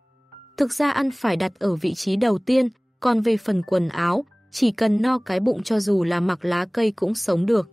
Thực ra ăn phải đặt ở vị trí đầu tiên, còn về phần quần áo, chỉ cần no cái bụng cho dù là mặc lá cây cũng sống được.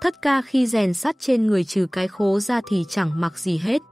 Thất ca khi rèn sắt trên người trừ cái khố ra thì chẳng mặc gì hết.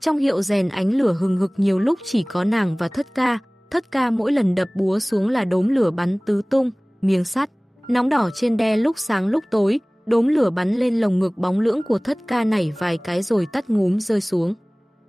Trong hiệu rèn ánh lửa hừng hực nhiều lúc chỉ có nàng và thất ca, thất ca mỗi lần đập búa xuống là đốm lửa bắn tứ tung, miếng sắt, nóng đỏ trên đe lúc sáng lúc tối, đốm lửa bắn lên lồng ngực bóng lưỡng của thất ca nảy vài cái rồi tắt ngúm rơi xuống.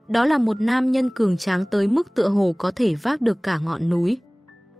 Đó là một nam nhân cường tráng tới mức tựa hồ có thể vác được cả ngọn núi.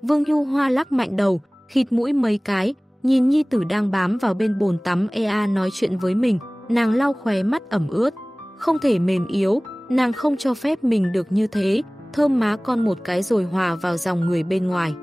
Vương Nhu Hoa lắc mạnh đầu, khịt mũi mấy cái, nhìn nhi tử đang bám vào bên bồn tắm EA nói chuyện với mình, nàng lau khóe mắt ẩm ướt. Không thể mềm yếu, nàng không cho phép mình được như thế, thơm má con một cái rồi hòa vào dòng người bên ngoài.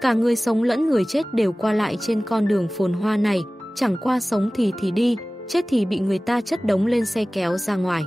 Cả người sống lẫn người chết đều qua lại trên con đường phồn hoa này, chẳng qua sống thì thì đi, chết thì bị người ta chất đống lên xe kéo ra ngoài.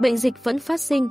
Bệnh dịch vẫn phát sinh,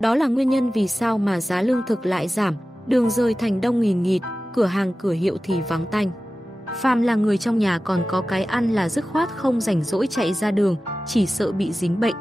đó là nguyên nhân vì sao mà giá lương thực lại giảm, đường rơi thành đông nghìn nghịt, cửa hàng cửa hiệu thì vắng tanh. Phàm là người trong nhà còn có cái ăn là dứt khoát không rảnh rỗi chạy ra đường, chỉ sợ bị dính bệnh.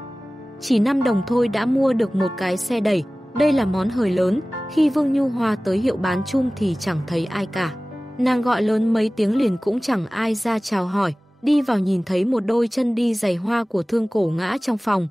Chỉ 5 đồng thôi đã mua được một cái xe đẩy, đây là món hời lớn, khi Vương Nhu Hoa tới hiệu bán chung thì chẳng thấy ai cả. Nàng gọi lớn mấy tiếng liền cũng chẳng ai ra chào hỏi, đi vào nhìn thấy một đôi chân đi giày hoa của thương cổ ngã trong phòng.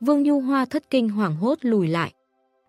Vương Nhu Hoa thất kinh hoảng hốt lùi lại.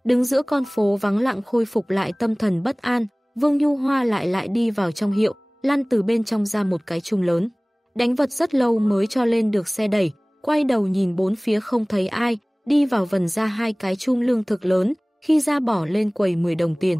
Đứng giữa con phố vắng lặng khôi phục lại tâm thần bất an, Vương Nhu Hoa lại lại đi vào trong hiệu, lăn từ bên trong ra một cái chung lớn. Đánh vật rất lâu mới cho lên được xe đẩy, quay đầu nhìn bốn phía không thấy ai, đi vào vần ra hai cái chung lương thực lớn, khi ra bỏ lên quầy 10 đồng tiền.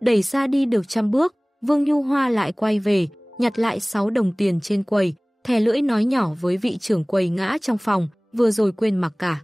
Đẩy ra đi được trăm bước, Vương Nhu Hoa lại quay về, nhặt lại 6 đồng tiền trên quầy, thè lưỡi nói nhỏ với vị trưởng quầy ngã trong phòng, vừa rồi quên mặc cả.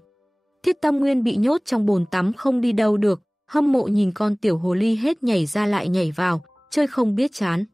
Thiết tâm nguyên bị nhốt trong bồn tắm không đi đâu được, hâm mộ nhìn con tiểu hồ ly hết nhảy ra lại nhảy vào, chơi không biết chán.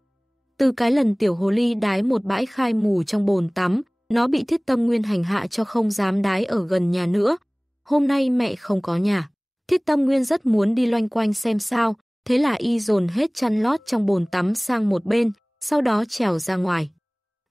Từ cái lần tiểu hồ ly đái một bãi khai mù trong bồn tắm, nó bị thiết tâm nguyên hành hạ cho không dám đái ở gần nhà nữa. Hôm nay mẹ không có nhà. Thiết tâm nguyên rất muốn đi loanh quanh xem sao, thế là y dồn hết chăn lót trong bồn tắm sang một bên, sau đó trèo ra ngoài.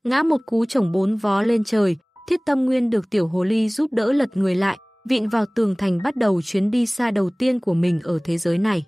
Ngã một cú chổng bốn vó lên trời, thiết tâm nguyên được tiểu hồ ly giúp đỡ lật người lại, vịn vào tường thành bắt đầu chuyến đi xa đầu tiên của mình ở thế giới này.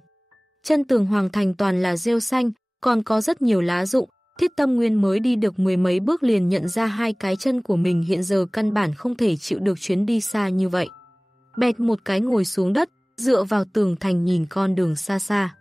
Chân tường hoàng thành toàn là rêu xanh, còn có rất nhiều lá rụng, thiết tâm nguyên mới đi được mười mấy bước liền nhận ra hai cái chân của mình hiện giờ căn bản không thể chịu được chuyến đi xa như vậy. Bẹt một cái ngồi xuống đất, dựa vào tường thành nhìn con đường xa xa.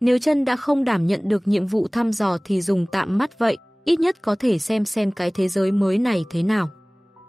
Nếu chân đã không đảm nhận được nhiệm vụ thăm dò thì dùng tạm mắt vậy, ít nhất có thể xem xem cái thế giới mới này thế nào.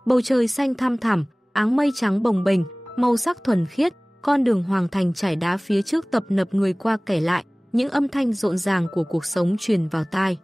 Bầu trời xanh thăm thẳm, áng mây trắng bồng bềnh, màu sắc thuần khiết, con đường hoàng thành trải đá phía trước tập nập người qua kẻ lại, những âm thanh rộn ràng của cuộc sống truyền vào tai.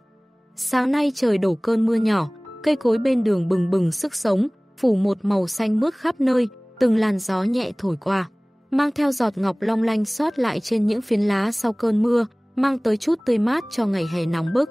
Sáng nay trời đổ cơn mưa nhỏ, cây cối bên đường bừng bừng sức sống, phủ một màu xanh mướt khắp nơi, từng làn gió nhẹ thổi qua mang theo giọt ngọc long lanh sót lại trên những phiến lá sau cơn mưa, mang tới chút tươi mát cho ngày hè nóng bức.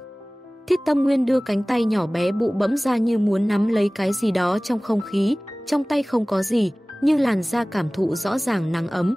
Thiết tâm nguyên đưa cánh tay nhỏ bé bụ bẫm ra như muốn nắm lấy cái gì đó trong không khí, trong tay không có gì, nhưng làn da cảm thụ rõ ràng nắng ấm.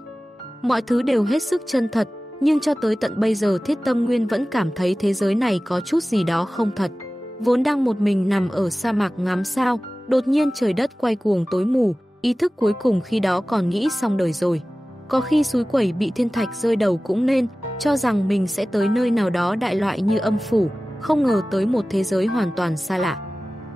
Mọi thứ đều hết sức chân thật, nhưng cho tới tận bây giờ thiết tâm nguyên vẫn cảm thấy thế giới này có chút gì đó không thật. Vốn đang một mình nằm ở sa mạc ngắm sao, đột nhiên trời đất quay cuồng tối mù, ý thức cuối cùng khi đó còn nghĩ xong đời rồi. Có khi suối quẩy bị thiên thạch rơi đầu cũng nên, cho rằng mình sẽ tới nơi nào đó đại loại như âm phủ, không ngờ tới một thế giới hoàn toàn xa lạ.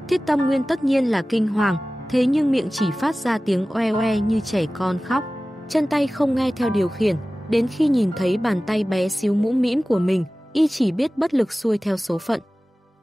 Thiết tâm nguyên tất nhiên là kinh hoàng, thế nhưng miệng chỉ phát ra tiếng oe oe như trẻ con khóc. Chân tay không nghe theo điều khiển, đến khi nhìn thấy bàn tay bé xíu mũm mĩm của mình, y chỉ biết bất lực xuôi theo số phận.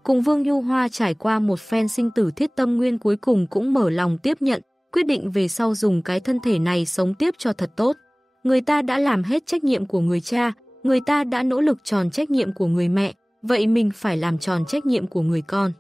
Cùng Vương Nhu Hoa trải qua một phen sinh tử thiết tâm nguyên cuối cùng cũng mở lòng tiếp nhận, quyết định về sau dùng cái thân thể này sống tiếp cho thật tốt. Người ta đã làm hết trách nhiệm của người cha, người ta đã nỗ lực tròn trách nhiệm của người mẹ, vậy mình phải làm tròn trách nhiệm của người con.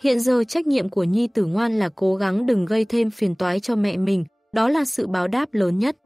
Hiện giờ trách nhiệm của Nhi tử ngoan là cố gắng đừng gây thêm phiền toái cho mẹ mình, đó là sự báo đáp lớn nhất.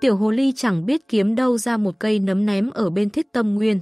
Tiểu hồ ly chẳng biết kiếm đâu ra một cây nấm ném ở bên thiết tâm nguyên.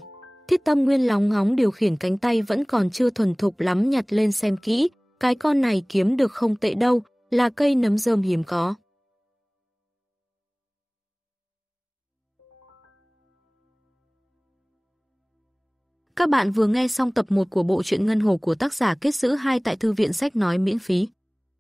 Thiết tâm nguyên lóng ngóng điều khiển cánh tay vẫn còn chưa thuần thục lắm nhặt lên xem kỹ, cái con này kiếm được không tệ đâu, là cây nấm rơm hiếm có. Các bạn vừa nghe xong tập 1 của bộ truyện Ngân Hồ của tác giả Kết Giữ 2 tại Thư viện Sách Nói miễn phí.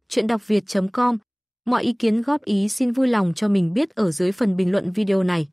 Chuyện đọc việt.com Mọi ý kiến góp ý xin vui lòng cho mình biết ở dưới phần bình luận video này.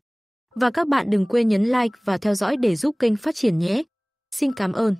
Và các bạn đừng quên nhấn like và theo dõi để giúp kênh phát triển nhé. Xin cảm ơn.